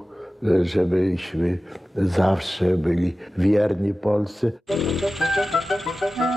żebyśmy zawsze byli wierni Polsce.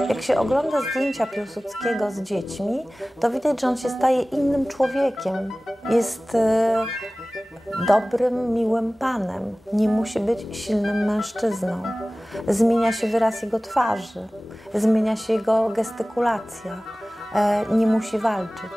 Jak się ogląda zdjęcia Piłsudskiego z dziećmi, to widać, że on się staje innym człowiekiem. Jest e, dobrym, miłym panem. Nie musi być silnym mężczyzną. Zmienia się wyraz jego twarzy, zmienia się jego gestykulacja. E, nie musi walczyć.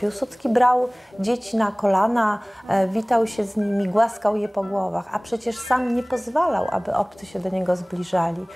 Piłsudski brał dzieci na kolana, e, witał się z nimi, głaskał je po głowach, a przecież sam nie pozwalał, aby obcy się do niego zbliżali.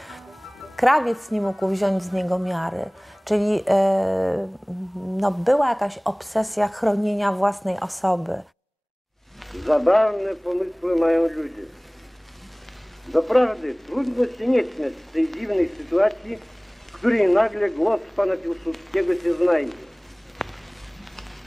Krawiec nie mógł wziąć z niego miary, czyli e, no, była jakaś obsesja chronienia własnej osoby. Zabawne pomysły mają ludzie. Doprawdy trudno się nie śmiać z tej dziwnej sytuacji, w której nagle głos pana Piłsudskiego się znajdzie.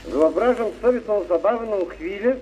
Wyobrażam sobie tą zabawną chwilę,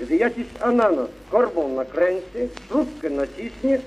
gdy jakiś ananas korbą nakręci, śrubkę naciśnie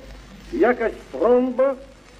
i jakaś trąba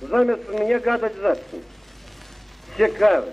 zamiast mnie gadać zacznie. Ciekawe.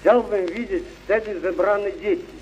Chciałbym widzieć wtedy zebrane dzieci,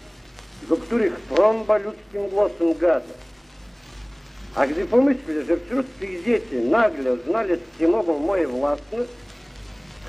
do których trąba ludzkim głosem gada. A gdy pomyślę, że wśród tych dzieci nagle znaleźć się mogą moje własne,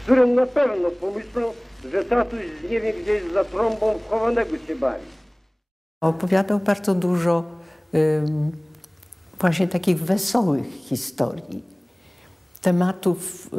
którym na pewno pomyślą, że tatuś z nimi gdzieś za trąbą chowanego się bawi. Opowiadał bardzo dużo właśnie takich wesołych historii. Tematów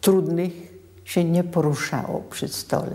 trudnych się nie poruszało przy stole.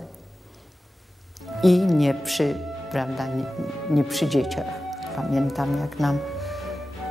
I nie przy, prawda, nie, nie przy dzieciach. Pamiętam, jak nam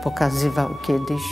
pokazywał kiedyś,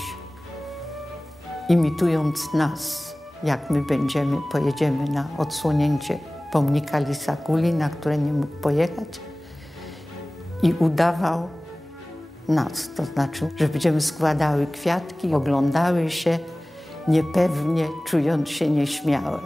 imitując nas, jak my będziemy, pojedziemy na odsłonięcie pomnika Lisakuli, na które nie mógł pojechać i udawał nas, to znaczy, że będziemy składały kwiatki, oglądały się niepewnie, czując się nieśmiałe.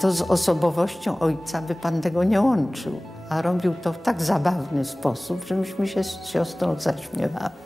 To z osobowością ojca by pan tego nie łączył, a robił to w tak zabawny sposób, że myśmy się z siostrą zaśmiewały.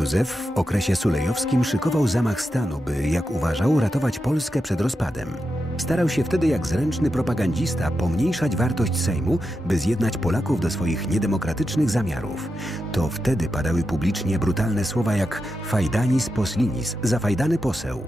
Józef w okresie sulejowskim szykował zamach stanu, by, jak uważał, ratować Polskę przed rozpadem. Starał się wtedy jak zręczny propagandista pomniejszać wartość Sejmu, by zjednać Polaków do swoich niedemokratycznych zamiarów. To wtedy padały publicznie brutalne słowa jak fajdanis poslinis, zafajdany poseł.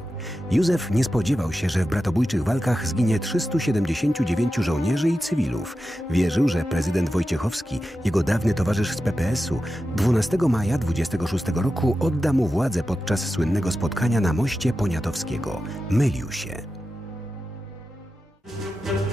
Józef nie spodziewał się, że w bratobójczych walkach zginie 379 żołnierzy i cywilów. Wierzył, że prezydent Wojciechowski, jego dawny towarzysz z PPS-u, 12 maja 26 roku odda mu władzę podczas słynnego spotkania na moście Poniatowskiego. Mylił się.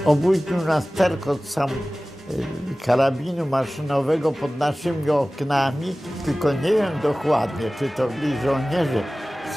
Obudził nas terkot sam y, karabinu maszynowego pod naszymi oknami, tylko nie wiem dokładnie, czy to byli żołnierze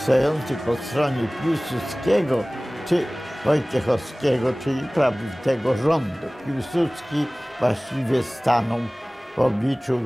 stojący po stronie Piłsudskiego, czy Wojciechowskiego, czyli prawdziwego rządu. Piłsudski właściwie stanął w obliczu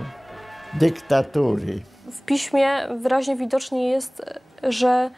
dyktatury. W piśmie wyraźnie widocznie jest, że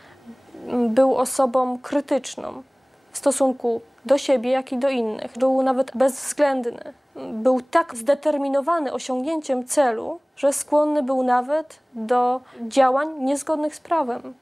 był osobą krytyczną w stosunku do siebie, jak i do innych. Był nawet bezwzględny. Był tak zdeterminowany osiągnięciem celu, że skłonny był nawet do działań niezgodnych z prawem.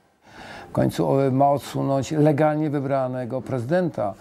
W końcu ma odsunąć legalnie wybranego prezydenta.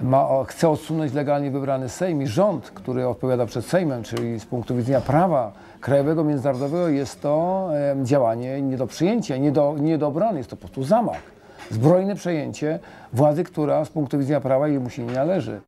Ma, chce odsunąć legalnie wybrany Sejm i rząd, który odpowiada przed Sejmem, czyli z punktu widzenia prawa krajowego, międzynarodowego jest to e, działanie nie do przyjęcia, nie do, nie do obrony, jest to po prostu zamach. Zbrojne przejęcie władzy, która z punktu widzenia prawa jej mu się nie należy.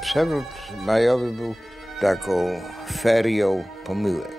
Przewrót majowy był taką ferią pomyłek.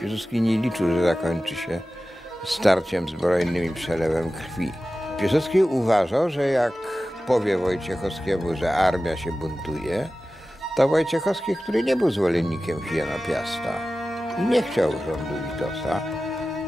Piłsudski nie liczył, że zakończy się starciem zbrojnym i przelewem krwi. Piłsudski uważał, że jak powie Wojciechowskiemu, że armia się buntuje, to Wojciechowski, który nie był zwolennikiem Hiena Piasta i nie chciał rządu Witosa,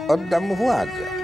odda mu władzę.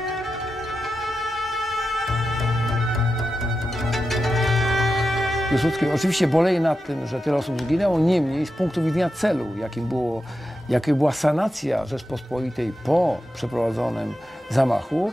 Piłsudski oczywiście boleje nad tym, że tyle osób zginęło, niemniej z punktu widzenia celu, jakim, było, jakim była sanacja Rzeczpospolitej po przeprowadzonym zamachu,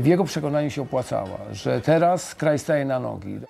w jego przekonaniu się opłacała, że teraz kraj staje na nogi.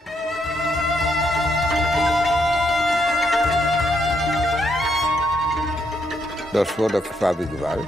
Doszło do krwawych walk,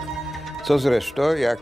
co zresztą, jak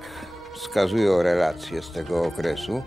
wskazują relacje z tego okresu,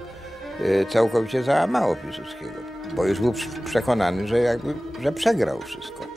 całkowicie załamało Piłsudskiego, bo już był przekonany, że jakby, że przegrał wszystko.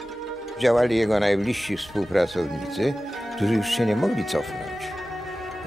Działali jego najbliżsi współpracownicy, którzy już się nie mogli cofnąć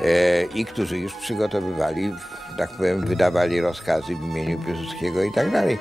e, i którzy już przygotowywali, tak powiem, wydawali rozkazy w imieniu Piłsudskiego i tak dalej.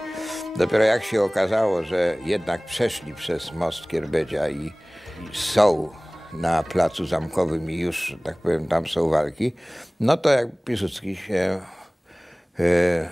Dopiero jak się okazało, że jednak przeszli przez most Kierbedzia i są na placu zamkowym i już, tak powiem, tam są walki, no to jak Piłsudski się e,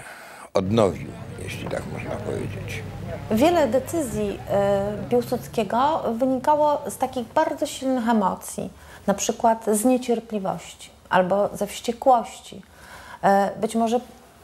odnowił, jeśli tak można powiedzieć. Wiele decyzji y, Piłsudskiego wynikało z takich bardzo silnych emocji, na przykład z niecierpliwości. albo ze wściekłości. E, Być może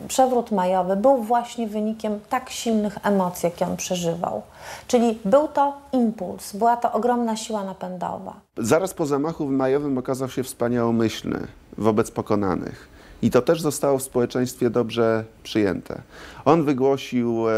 przewrót majowy był właśnie wynikiem tak silnych emocji, jakie on przeżywał. Czyli był to impuls, była to ogromna siła napędowa. Zaraz po zamachu majowym okazał się wspaniałomyślny wobec pokonanych. I to też zostało w społeczeństwie dobrze przyjęte. On wygłosił e,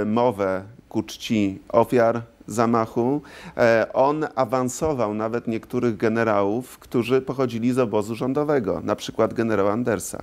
e, mowę ku czci ofiar zamachu. E, on awansował nawet niektórych generałów, którzy pochodzili z obozu rządowego, na przykład generała Andersa.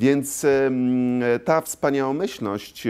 Więc ta wspaniałomyślność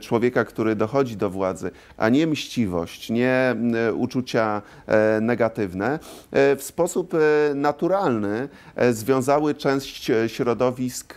człowieka, który dochodzi do władzy, a nie mściwość, nie uczucia e, negatywne, e, w sposób naturalny związały część środowisk,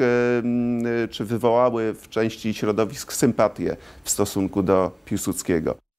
czy wywołały w części środowisk sympatię w stosunku do Piłsudskiego.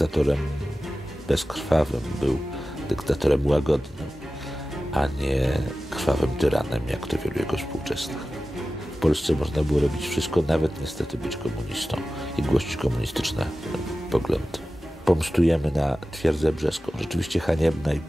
Dyktatorem bezkrwawym, był dyktatorem łagodnym, a nie krwawym tyranem, jak to wielu jego współczesnych. W Polsce można było robić wszystko, nawet niestety być komunistą i głosić komunistyczne poglądy. Pomstujemy na twierdzę brzeską. Rzeczywiście haniebna i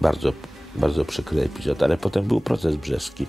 bardzo, bardzo przykry epizod, ale potem był proces brzeski,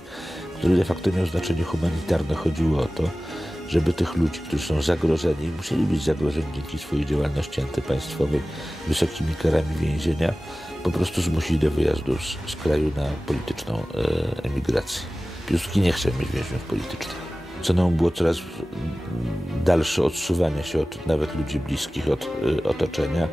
który de facto miał znaczenie humanitarne. Chodziło o to, żeby tych ludzi, którzy są zagrożeni, musieli być zagrożeni dzięki swojej działalności antypaństwowej wysokimi karami więzienia, po prostu zmusić do wyjazdu z, z kraju na polityczną e, emigrację. Piłsudski nie chciał mieć więźniów politycznych. Ceną było coraz dalsze odsuwanie się od nawet ludzi bliskich od e, otoczenia,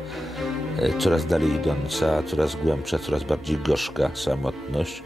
e, coraz dalej idąca, coraz głębsza, coraz bardziej gorzka samotność,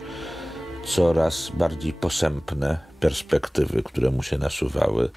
coraz bardziej posępne perspektywy, które mu się nasuwały,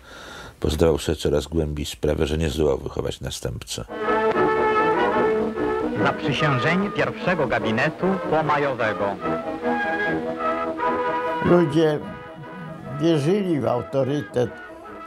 bo zdawał sobie coraz głębiej sprawę, że nie zdołał wychować następcę. Zaprzysiężenie pierwszego gabinetu pomajowego. Ludzie wierzyli w autorytet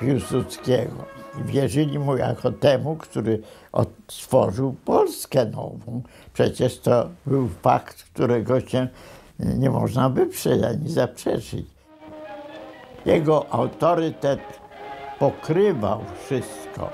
Piłsudskiego. I wierzyli mu jako temu, który stworzył Polskę nową. Przecież to był fakt, którego się nie można wyprzeć ani zaprzeczyć. Jego autorytet pokrywał wszystko.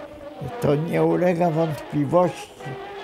To nie ulega wątpliwości,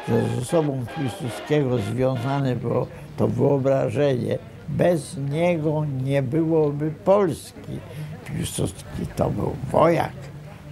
że z osobą Piłsudskiego związane było to wyobrażenie. Bez niego nie byłoby Polski. Piłsudski to był wojak,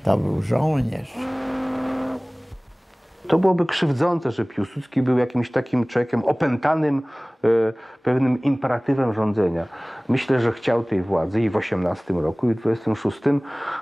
to był żołnierz. To byłoby krzywdzące, że Piłsudski był jakimś takim człowiekiem opętanym e, pewnym imperatywem rządzenia. Myślę, że chciał tej władzy i w 18 roku, i w 26,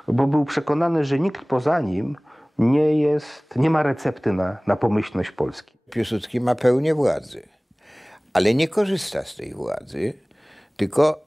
bo był przekonany, że nikt poza nim nie jest, nie ma recepty na, na pomyślność Polski. Piłsudski ma pełnię władzy, ale nie korzysta z tej władzy, tylko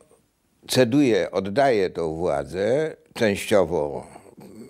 ceduje, oddaje tą władzę częściowo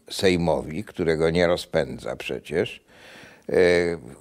Sejmowi, którego nie rozpędza przecież,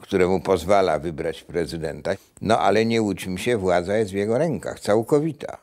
któremu pozwala wybrać prezydenta. No ale nie łudźmy się, władza jest w jego rękach, całkowita.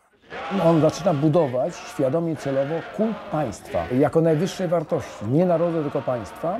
On zaczyna budować świadomie, celowo kult państwa jako najwyższej wartości, nie narodu, tylko państwa.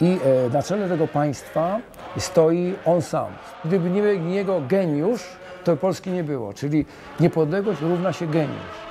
I e, na czele tego państwa stoi on sam. Gdyby nie jego geniusz, to Polski nie było. Czyli niepodległość równa się geniusz.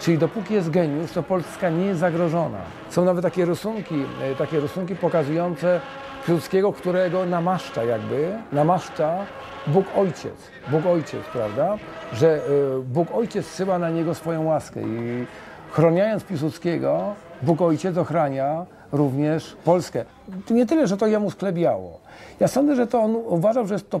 Czyli dopóki jest geniusz, to Polska nie jest zagrożona. Są nawet takie rysunki, e, takie rysunki pokazujące Piłsudskiego, którego namaszcza jakby, namaszcza Bóg Ojciec. Bóg Ojciec, prawda? Że e, Bóg Ojciec zsyła na niego swoją łaskę i chroniąc Piłsudskiego, Bóg Ojciec ochrania również Polskę. Nie tyle, że to jemu sklebiało. Ja sądzę, że to on uważał, że jest to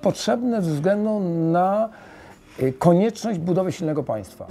potrzebne ze względu na e, konieczność budowy silnego państwa.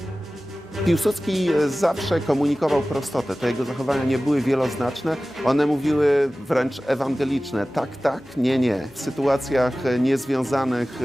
Piłsudski zawsze komunikował prostotę. Te jego zachowania nie były wieloznaczne, one mówiły wręcz ewangeliczne. Tak, tak, nie, nie. W sytuacjach niezwiązanych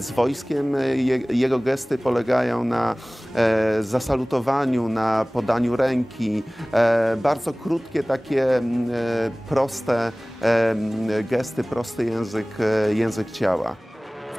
z wojskiem je, jego gesty polegają na e, zasalutowaniu, na podaniu ręki. E, bardzo krótkie, takie e, proste e, gesty, prosty język, e, język ciała.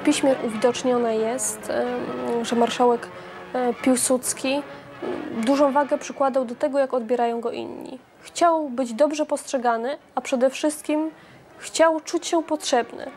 W piśmie uwidocznione jest, że marszałek e, Piłsudski em, dużą wagę przykładał do tego, jak odbierają go inni. Chciał być dobrze postrzegany, a przede wszystkim chciał czuć się potrzebny.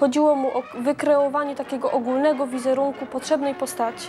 Chodziło mu o wykreowanie takiego ogólnego wizerunku potrzebnej postaci.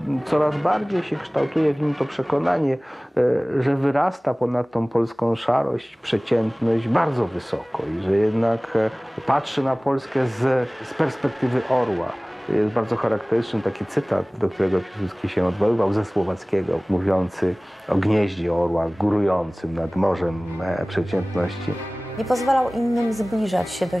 Coraz bardziej się kształtuje w nim to przekonanie, e, że wyrasta ponad tą polską szarość, przeciętność bardzo wysoko i że jednak e, patrzy na Polskę z, z perspektywy orła. Jest bardzo charakterystyczny taki cytat, do którego Piłsudski się odwoływał ze słowackiego, mówiący o gnieździe orła górującym nad morzem e, przeciętności. Nie pozwalał innym zbliżać się do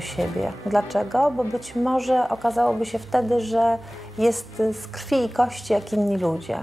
siebie. Dlaczego? Bo być może okazałoby się wtedy, że jest z krwi i kości jak inni ludzie,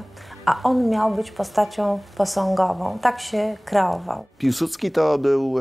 a on miał być postacią posągową. Tak się kreował. Piłsudski to był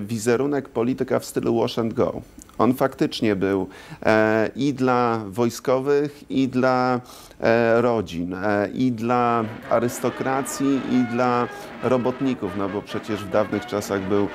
wizerunek polityka w stylu wash and go. On faktycznie był e, i dla wojskowych, i dla e, rodzin, e, i dla arystokracji, i dla robotników, no bo przecież w dawnych czasach był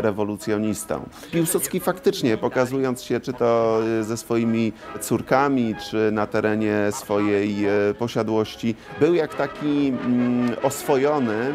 rewolucjonistą. Piłsudski faktycznie, pokazując się czy to ze swoimi córkami, czy na terenie swojej posiadłości, był jak taki mm, oswojony,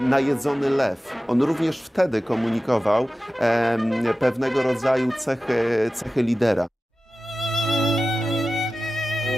najedzony lew. On również wtedy komunikował e, pewnego rodzaju cechy, cechy lidera.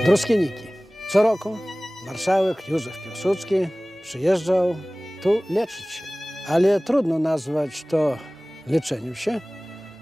Druskieniki. Co roku marszałek Józef Piłsudski przyjeżdżał tu leczyć się. Ale trudno nazwać to leczeniem się,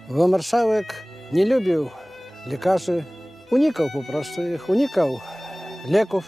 bo marszałek nie lubił lekarzy, unikał po prostu ich, unikał leków.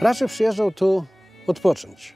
Raczej przyjeżdżał tu odpocząć,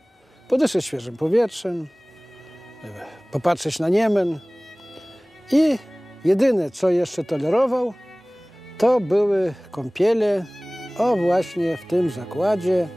podyszyć świeżym powietrzem, popatrzeć na Niemen i jedyne, co jeszcze tolerował, to były kąpiele, o właśnie w tym zakładzie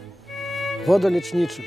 wodoleczniczym.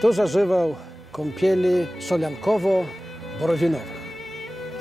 Tu zażywał kąpieli soliankowo-borowinowych.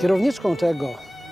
Kierowniczką tego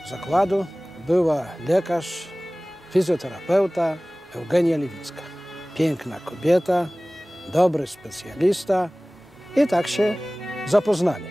zakładu była lekarz, fizjoterapeuta Eugenia Lewicka. Piękna kobieta, dobry specjalista i tak się zapoznali.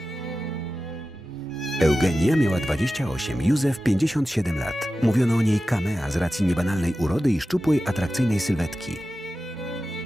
Eugenia miała 28, Józef 57 lat. Mówiono o niej kamea z racji niebanalnej urody i szczupłej, atrakcyjnej sylwetki.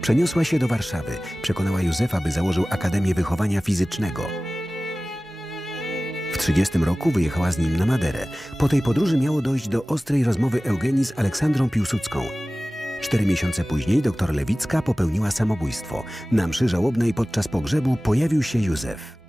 Przeniosła się do Warszawy. Przekonała Józefa, by założył Akademię Wychowania Fizycznego. W 30 roku wyjechała z nim na Maderę. Po tej podróży miało dojść do ostrej rozmowy Eugenii z Aleksandrą Piłsudską. Cztery miesiące później doktor Lewicka popełniła samobójstwo. Na mszy żałobnej podczas pogrzebu pojawił się Józef.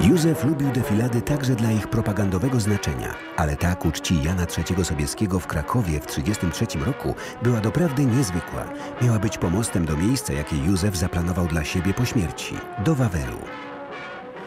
Józef lubił defilady także dla ich propagandowego znaczenia, ale ta ku czci Jana III Sobieskiego w Krakowie w 1933 roku była doprawdy niezwykła. Miała być pomostem do miejsca, jakie Józef zaplanował dla siebie po śmierci do Wawelu.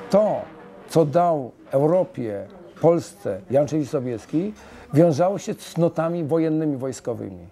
To, co dał Europie, Polsce Jan III Sobieski, wiązało się z cnotami wojennymi, wojskowymi.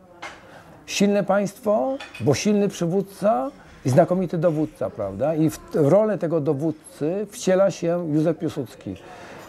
Silne państwo, bo silny przywódca i znakomity dowódca, prawda? I w rolę tego dowódcy wciela się Józef Piłsudski.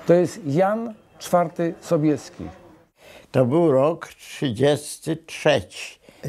To jest Jan IV Sobieski. To był rok 33.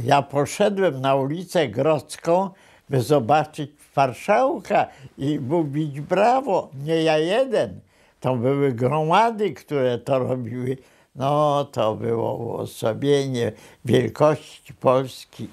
Ja poszedłem na ulicę Grodzką, by zobaczyć marszałka i mówić brawo, nie ja jeden. To były gromady, które to robiły. No, to było uosobienie wielkości Polski.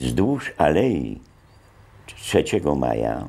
Wzdłuż alei 3 maja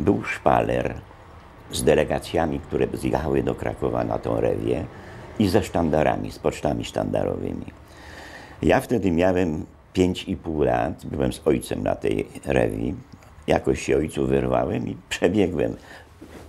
był szpaler z delegacjami, które zjechały do Krakowa na tą rewię i ze sztandarami, z pocztami sztandarowymi. Ja wtedy miałem 5,5 lat, byłem z ojcem na tej rewi. Jakoś się ojcu wyrwałem i przebiegłem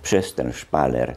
przez ten szpaler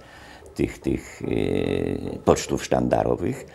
tych, tych yy, pocztów sztandarowych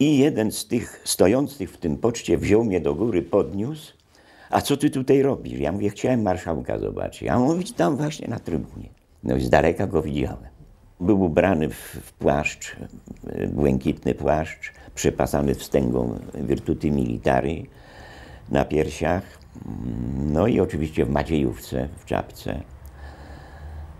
i jeden z tych stojących w tym poczcie wziął mnie do góry, podniósł a co ty tutaj robisz? Ja mówię, chciałem marszałka zobaczyć. A on mówi, tam właśnie na trybunie. No i z daleka go widziałem. Był ubrany w, w płaszcz, błękitny płaszcz, przypasany wstęgą Virtuti Militari na piersiach. No i oczywiście w maciejówce, w czapce.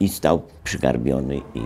I stał przygarbiony i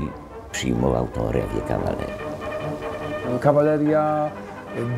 przyjmował tą rewię kawalerii. Kawaleria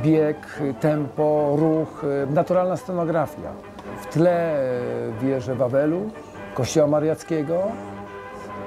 bieg, tempo, ruch, naturalna scenografia. W tle wieże Wawelu, kościoła mariackiego,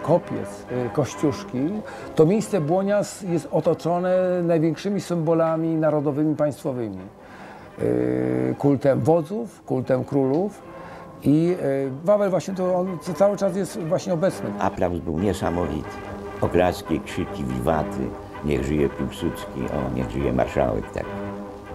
kopiec, kościuszki. To miejsce Błonias jest otoczone największymi symbolami narodowymi, państwowymi. Kultem wodzów, kultem królów i Wawel właśnie to on cały czas jest właśnie obecny. Aplauz był niesamowity. Oklaski, krzyki, wiwaty, niech żyje Piłsudski, o, niech żyje marszałek, tak.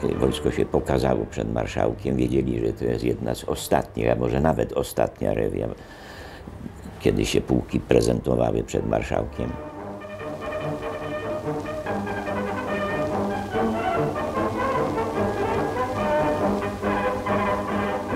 Y, Wojsko się pokazało przed marszałkiem, wiedzieli, że to jest jedna z ostatnich, a może nawet ostatnia rewia, kiedy się pułki prezentowały przed marszałkiem.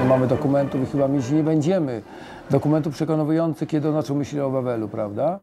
Mamy dokumentów i chyba mieć nie będziemy. Dokumentów przekonujących, kiedy on zaczął myśleć o Wawelu, prawda?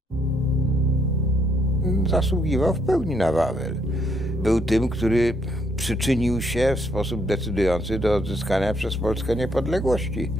Zasługiwał w pełni na Wawel. Był tym, który przyczynił się w sposób decydujący do odzyskania przez Polskę niepodległości.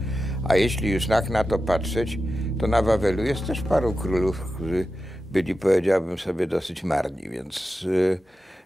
A jeśli już tak na to patrzeć, to na Wawelu jest też paru królów, którzy byli, powiedziałbym sobie, dosyć marni, więc y,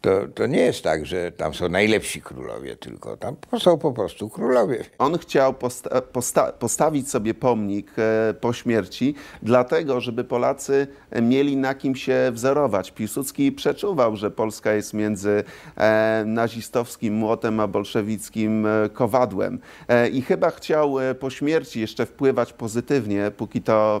to, to nie jest tak, że tam są najlepsi królowie, tylko tam są po prostu królowie. On chciał posta posta postawić sobie pomnik e, po śmierci, dlatego, żeby Polacy mieli na kim się wzorować. Piłsudski przeczuwał, że Polska jest między e, nazistowskim młotem a bolszewickim e, kowadłem. E, I chyba chciał e, po śmierci jeszcze wpływać pozytywnie, póki to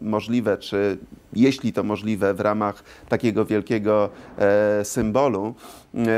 możliwe, czy jeśli to możliwe, w ramach takiego wielkiego e, symbolu,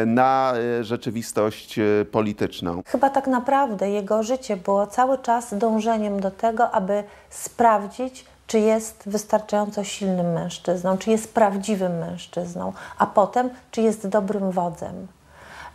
na e, rzeczywistość e, polityczną. Chyba tak naprawdę jego życie było cały czas dążeniem do tego, aby sprawdzić, czy jest wystarczająco silnym mężczyzną, czy jest prawdziwym mężczyzną, a potem, czy jest dobrym wodzem.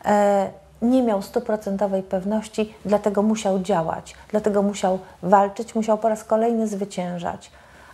E, nie miał stuprocentowej pewności, dlatego musiał działać, dlatego musiał walczyć, musiał po raz kolejny zwyciężać.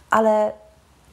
Ale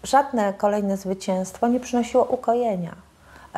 żadne kolejne zwycięstwo nie przynosiło ukojenia.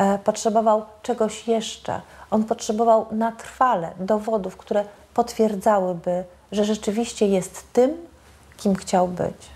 E, potrzebował czegoś jeszcze. On potrzebował na trwale dowodów, które potwierdzałyby, że rzeczywiście jest tym, kim chciał być.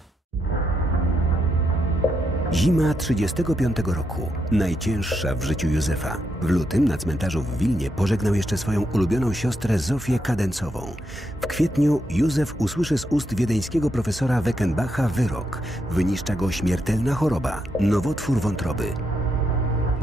Zima 35 roku, najcięższa w życiu Józefa. W lutym na cmentarzu w Wilnie pożegnał jeszcze swoją ulubioną siostrę Zofię Kadencową. W kwietniu Józef usłyszy z ust wiedeńskiego profesora Weckenbacha wyrok. Wyniszcza go śmiertelna choroba, nowotwór wątroby.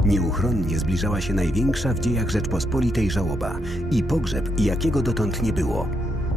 Nieuchronnie zbliżała się największa w dziejach Rzeczpospolitej żałoba i pogrzeb, jakiego dotąd nie było.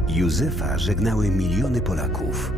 Józefa żegnały miliony Polaków.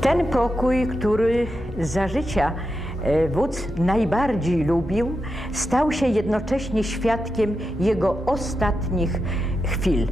Ten pokój, który za życia wódz najbardziej lubił, stał się jednocześnie świadkiem jego ostatnich chwil.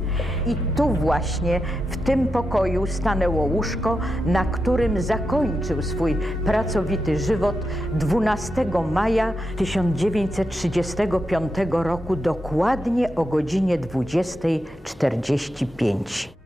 I tu właśnie, w tym pokoju stanęło łóżko, na którym zakończył swój pracowity żywot 12 maja 1935 roku, dokładnie o godzinie 20.45.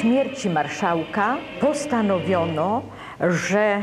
śmierci marszałka postanowiono, że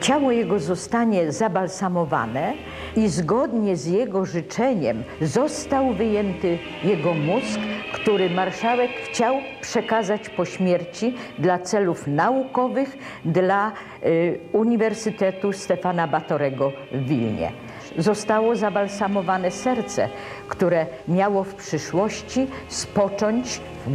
ciało jego zostanie zabalsamowane i zgodnie z jego życzeniem został wyjęty jego mózg, który marszałek chciał przekazać po śmierci dla celów naukowych dla y, Uniwersytetu Stefana Batorego w Wilnie. Zostało zabalsamowane serce, które miało w przyszłości spocząć w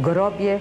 grobie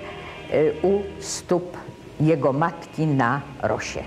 u stóp jego matki na Rosie.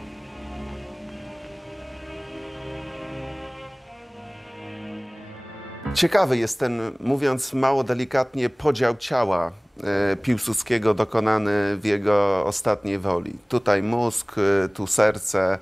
Ciekawy jest ten, mówiąc mało delikatnie, podział ciała e, Piłsudskiego dokonany w jego ostatniej woli. Tutaj mózg, e, tu serce.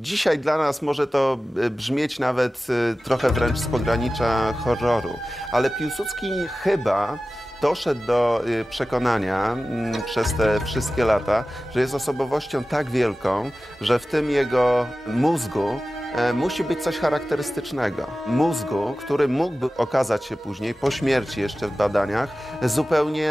Dzisiaj dla nas może to brzmieć nawet trochę wręcz z pogranicza horroru, ale Piłsudski chyba doszedł do e, przekonania mm, przez te wszystkie lata, że jest osobowością tak wielką, że w tym jego mózgu e, musi być coś charakterystycznego. Mózgu, który mógłby okazać się później, po śmierci jeszcze w badaniach, zupełnie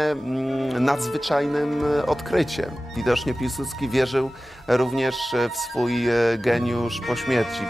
mm, nadzwyczajnym e, odkryciem. Widocznie Piłsudski wierzył również e, w swój geniusz po śmierci.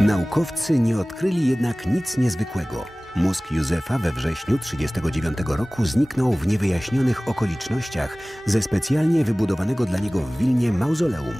Naukowcy nie odkryli jednak nic niezwykłego. Mózg Józefa we wrześniu 1939 roku zniknął w niewyjaśnionych okolicznościach ze specjalnie wybudowanego dla niego w Wilnie mauzoleum.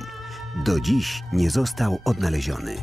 Do dziś nie został odnaleziony.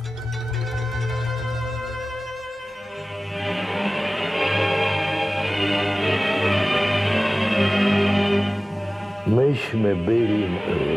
Myśmy byli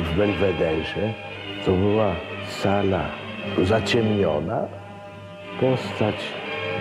w Belwederze. To była sala zaciemniona. Postać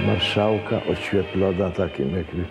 marszałka oświetlona takim jakby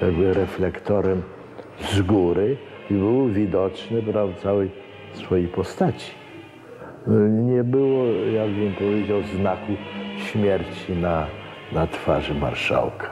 jakby reflektorem z góry i był widoczny prawda, w całej swojej postaci. Nie było, jakbym powiedział, znaku śmierci na, na twarzy marszałka.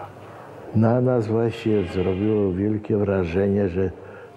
Na nas właśnie zrobiło wielkie wrażenie, że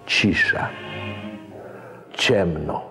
cisza, ciemno.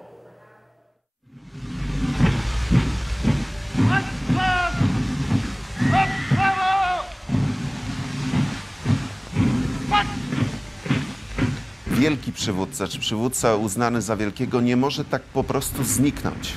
Wielki przywódca, czy przywódca uznany za wielkiego, nie może tak po prostu zniknąć.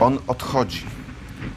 On odchodzi.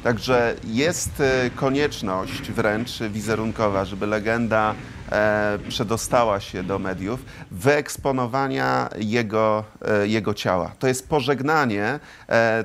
Także jest e, konieczność wręcz wizerunkowa, żeby legenda e, przedostała się do mediów, wyeksponowania jego, e, jego ciała. To jest pożegnanie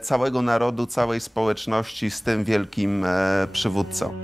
całego narodu, całej społeczności z tym wielkim przywódcą.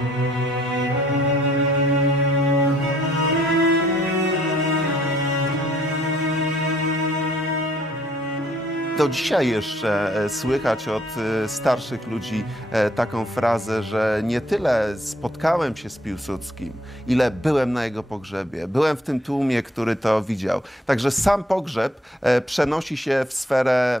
Do dzisiaj jeszcze e, słychać od e, starszych ludzi e, taką frazę, że nie tyle spotkałem się z Piłsudskim, ile byłem na jego pogrzebie. Byłem w tym tłumie, który to widział. Także sam pogrzeb przenosi się w sferę,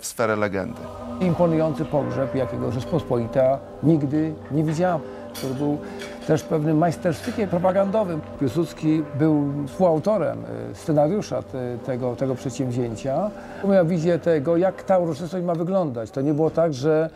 w sferę legendy. Imponujący pogrzeb, jakiego Rzeczpospolita nigdy nie widziała, który był też pewnym majstersztykiem propagandowym. Piłsudski był współautorem y, scenariusza te, tego, tego przedsięwzięcia. Miał wizję tego, jak ta uroczystość ma wyglądać. To nie było tak, że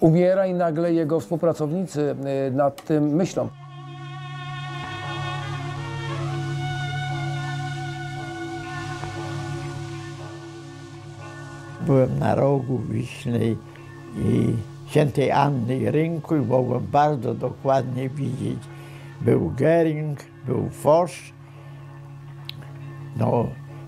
umiera i nagle jego współpracownicy y, nad tym myślą. Byłem na rogu Wiśnej i Świętej Anny i rynku i mogłem bardzo dokładnie widzieć. Był Gering, był Foch, no,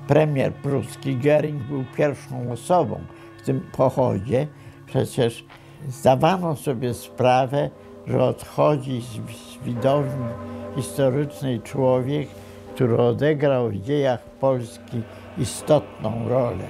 premier pruski Gering był pierwszą osobą w tym pochodzie. Przecież zdawano sobie sprawę, że odchodzi z, z widowni historycznej człowiek, który odegrał w dziejach Polski istotną rolę.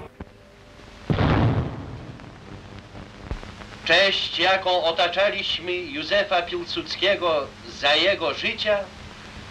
Cześć, jaką otaczaliśmy Józefa Piłsudskiego za jego życia,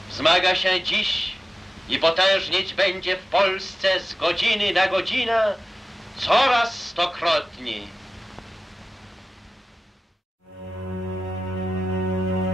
wzmaga się dziś i potężnieć będzie w Polsce z godziny na godzinę coraz stokrotniej.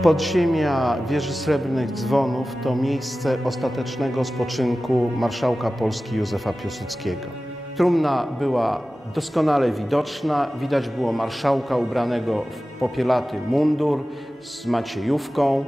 Podziemia wieży srebrnych dzwonów to miejsce ostatecznego spoczynku marszałka Polski Józefa Piłsudskiego. Trumna była doskonale widoczna, widać było marszałka ubranego w popielaty mundur z maciejówką,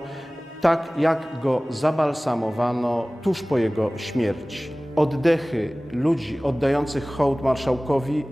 tak jak go zabalsamowano tuż po jego śmierci. Oddechy ludzi oddających hołd marszałkowi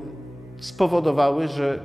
spowodowały, że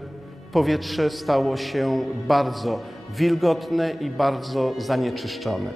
powietrze stało się bardzo wilgotne i bardzo zanieczyszczone.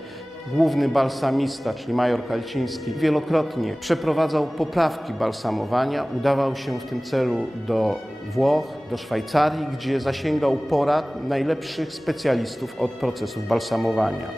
Główny balsamista, czyli major Kalciński, wielokrotnie przeprowadzał poprawki balsamowania, udawał się w tym celu do Włoch, do Szwajcarii, gdzie zasięgał porad najlepszych specjalistów od procesów balsamowania.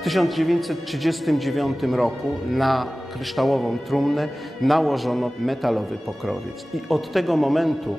W 1939 roku na kryształową trumnę nałożono metalowy pokrowiec i od tego momentu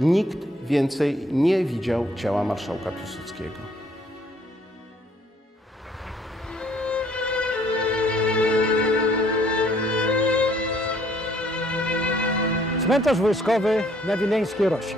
nikt więcej nie widział ciała marszałka Piłsudskiego. Cmentarz wojskowy na Wileńskiej Rosie.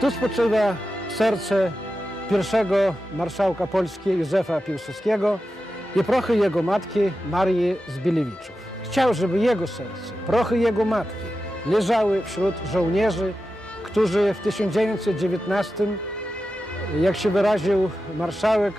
Tu spoczywa serce pierwszego marszałka Polski Józefa Piłsudskiego i prochy jego matki Marii Zbielewiczów. Chciał, żeby jego serce, prochy jego matki leżały wśród żołnierzy, którzy w 1919, jak się wyraził marszałek,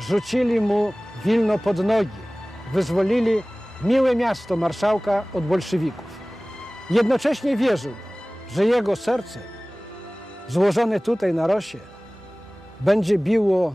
rzucili mu Wilno pod nogi, wyzwolili miłe miasto marszałka od bolszewików. Jednocześnie wierzył, że jego serce, złożone tutaj na Rosie, będzie biło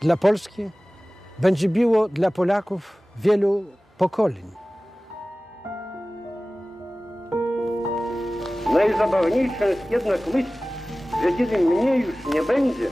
dla Polski, będzie biło dla Polaków wielu pokoleń. Najzabawniejsza jest jednak myśl, że kiedy mnie już nie będzie,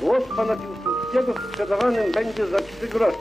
głos pana Piłsudskiego sprzedawanym będzie za trzy grosze.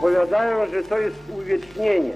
Powiadają, że to jest uwiecznienie.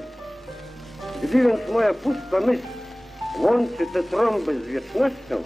Trąby z wiecznością,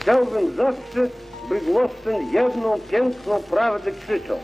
chciałbym zawsze, by głos ten jedną piękną prawdę krzyczał.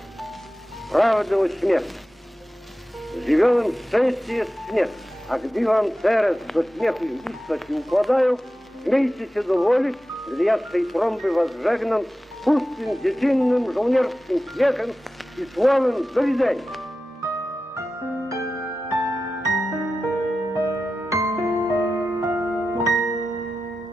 Prawdę o śmierci. Żywiołem szczęście jest śmiech, a gdy wam teraz do śmiechu i usta się układają, śmiejcie się do woli, gdy ja z tej trąby was żegnam pustym, dziecinnym, żołnierskim śmiechem i słowem do widzenia.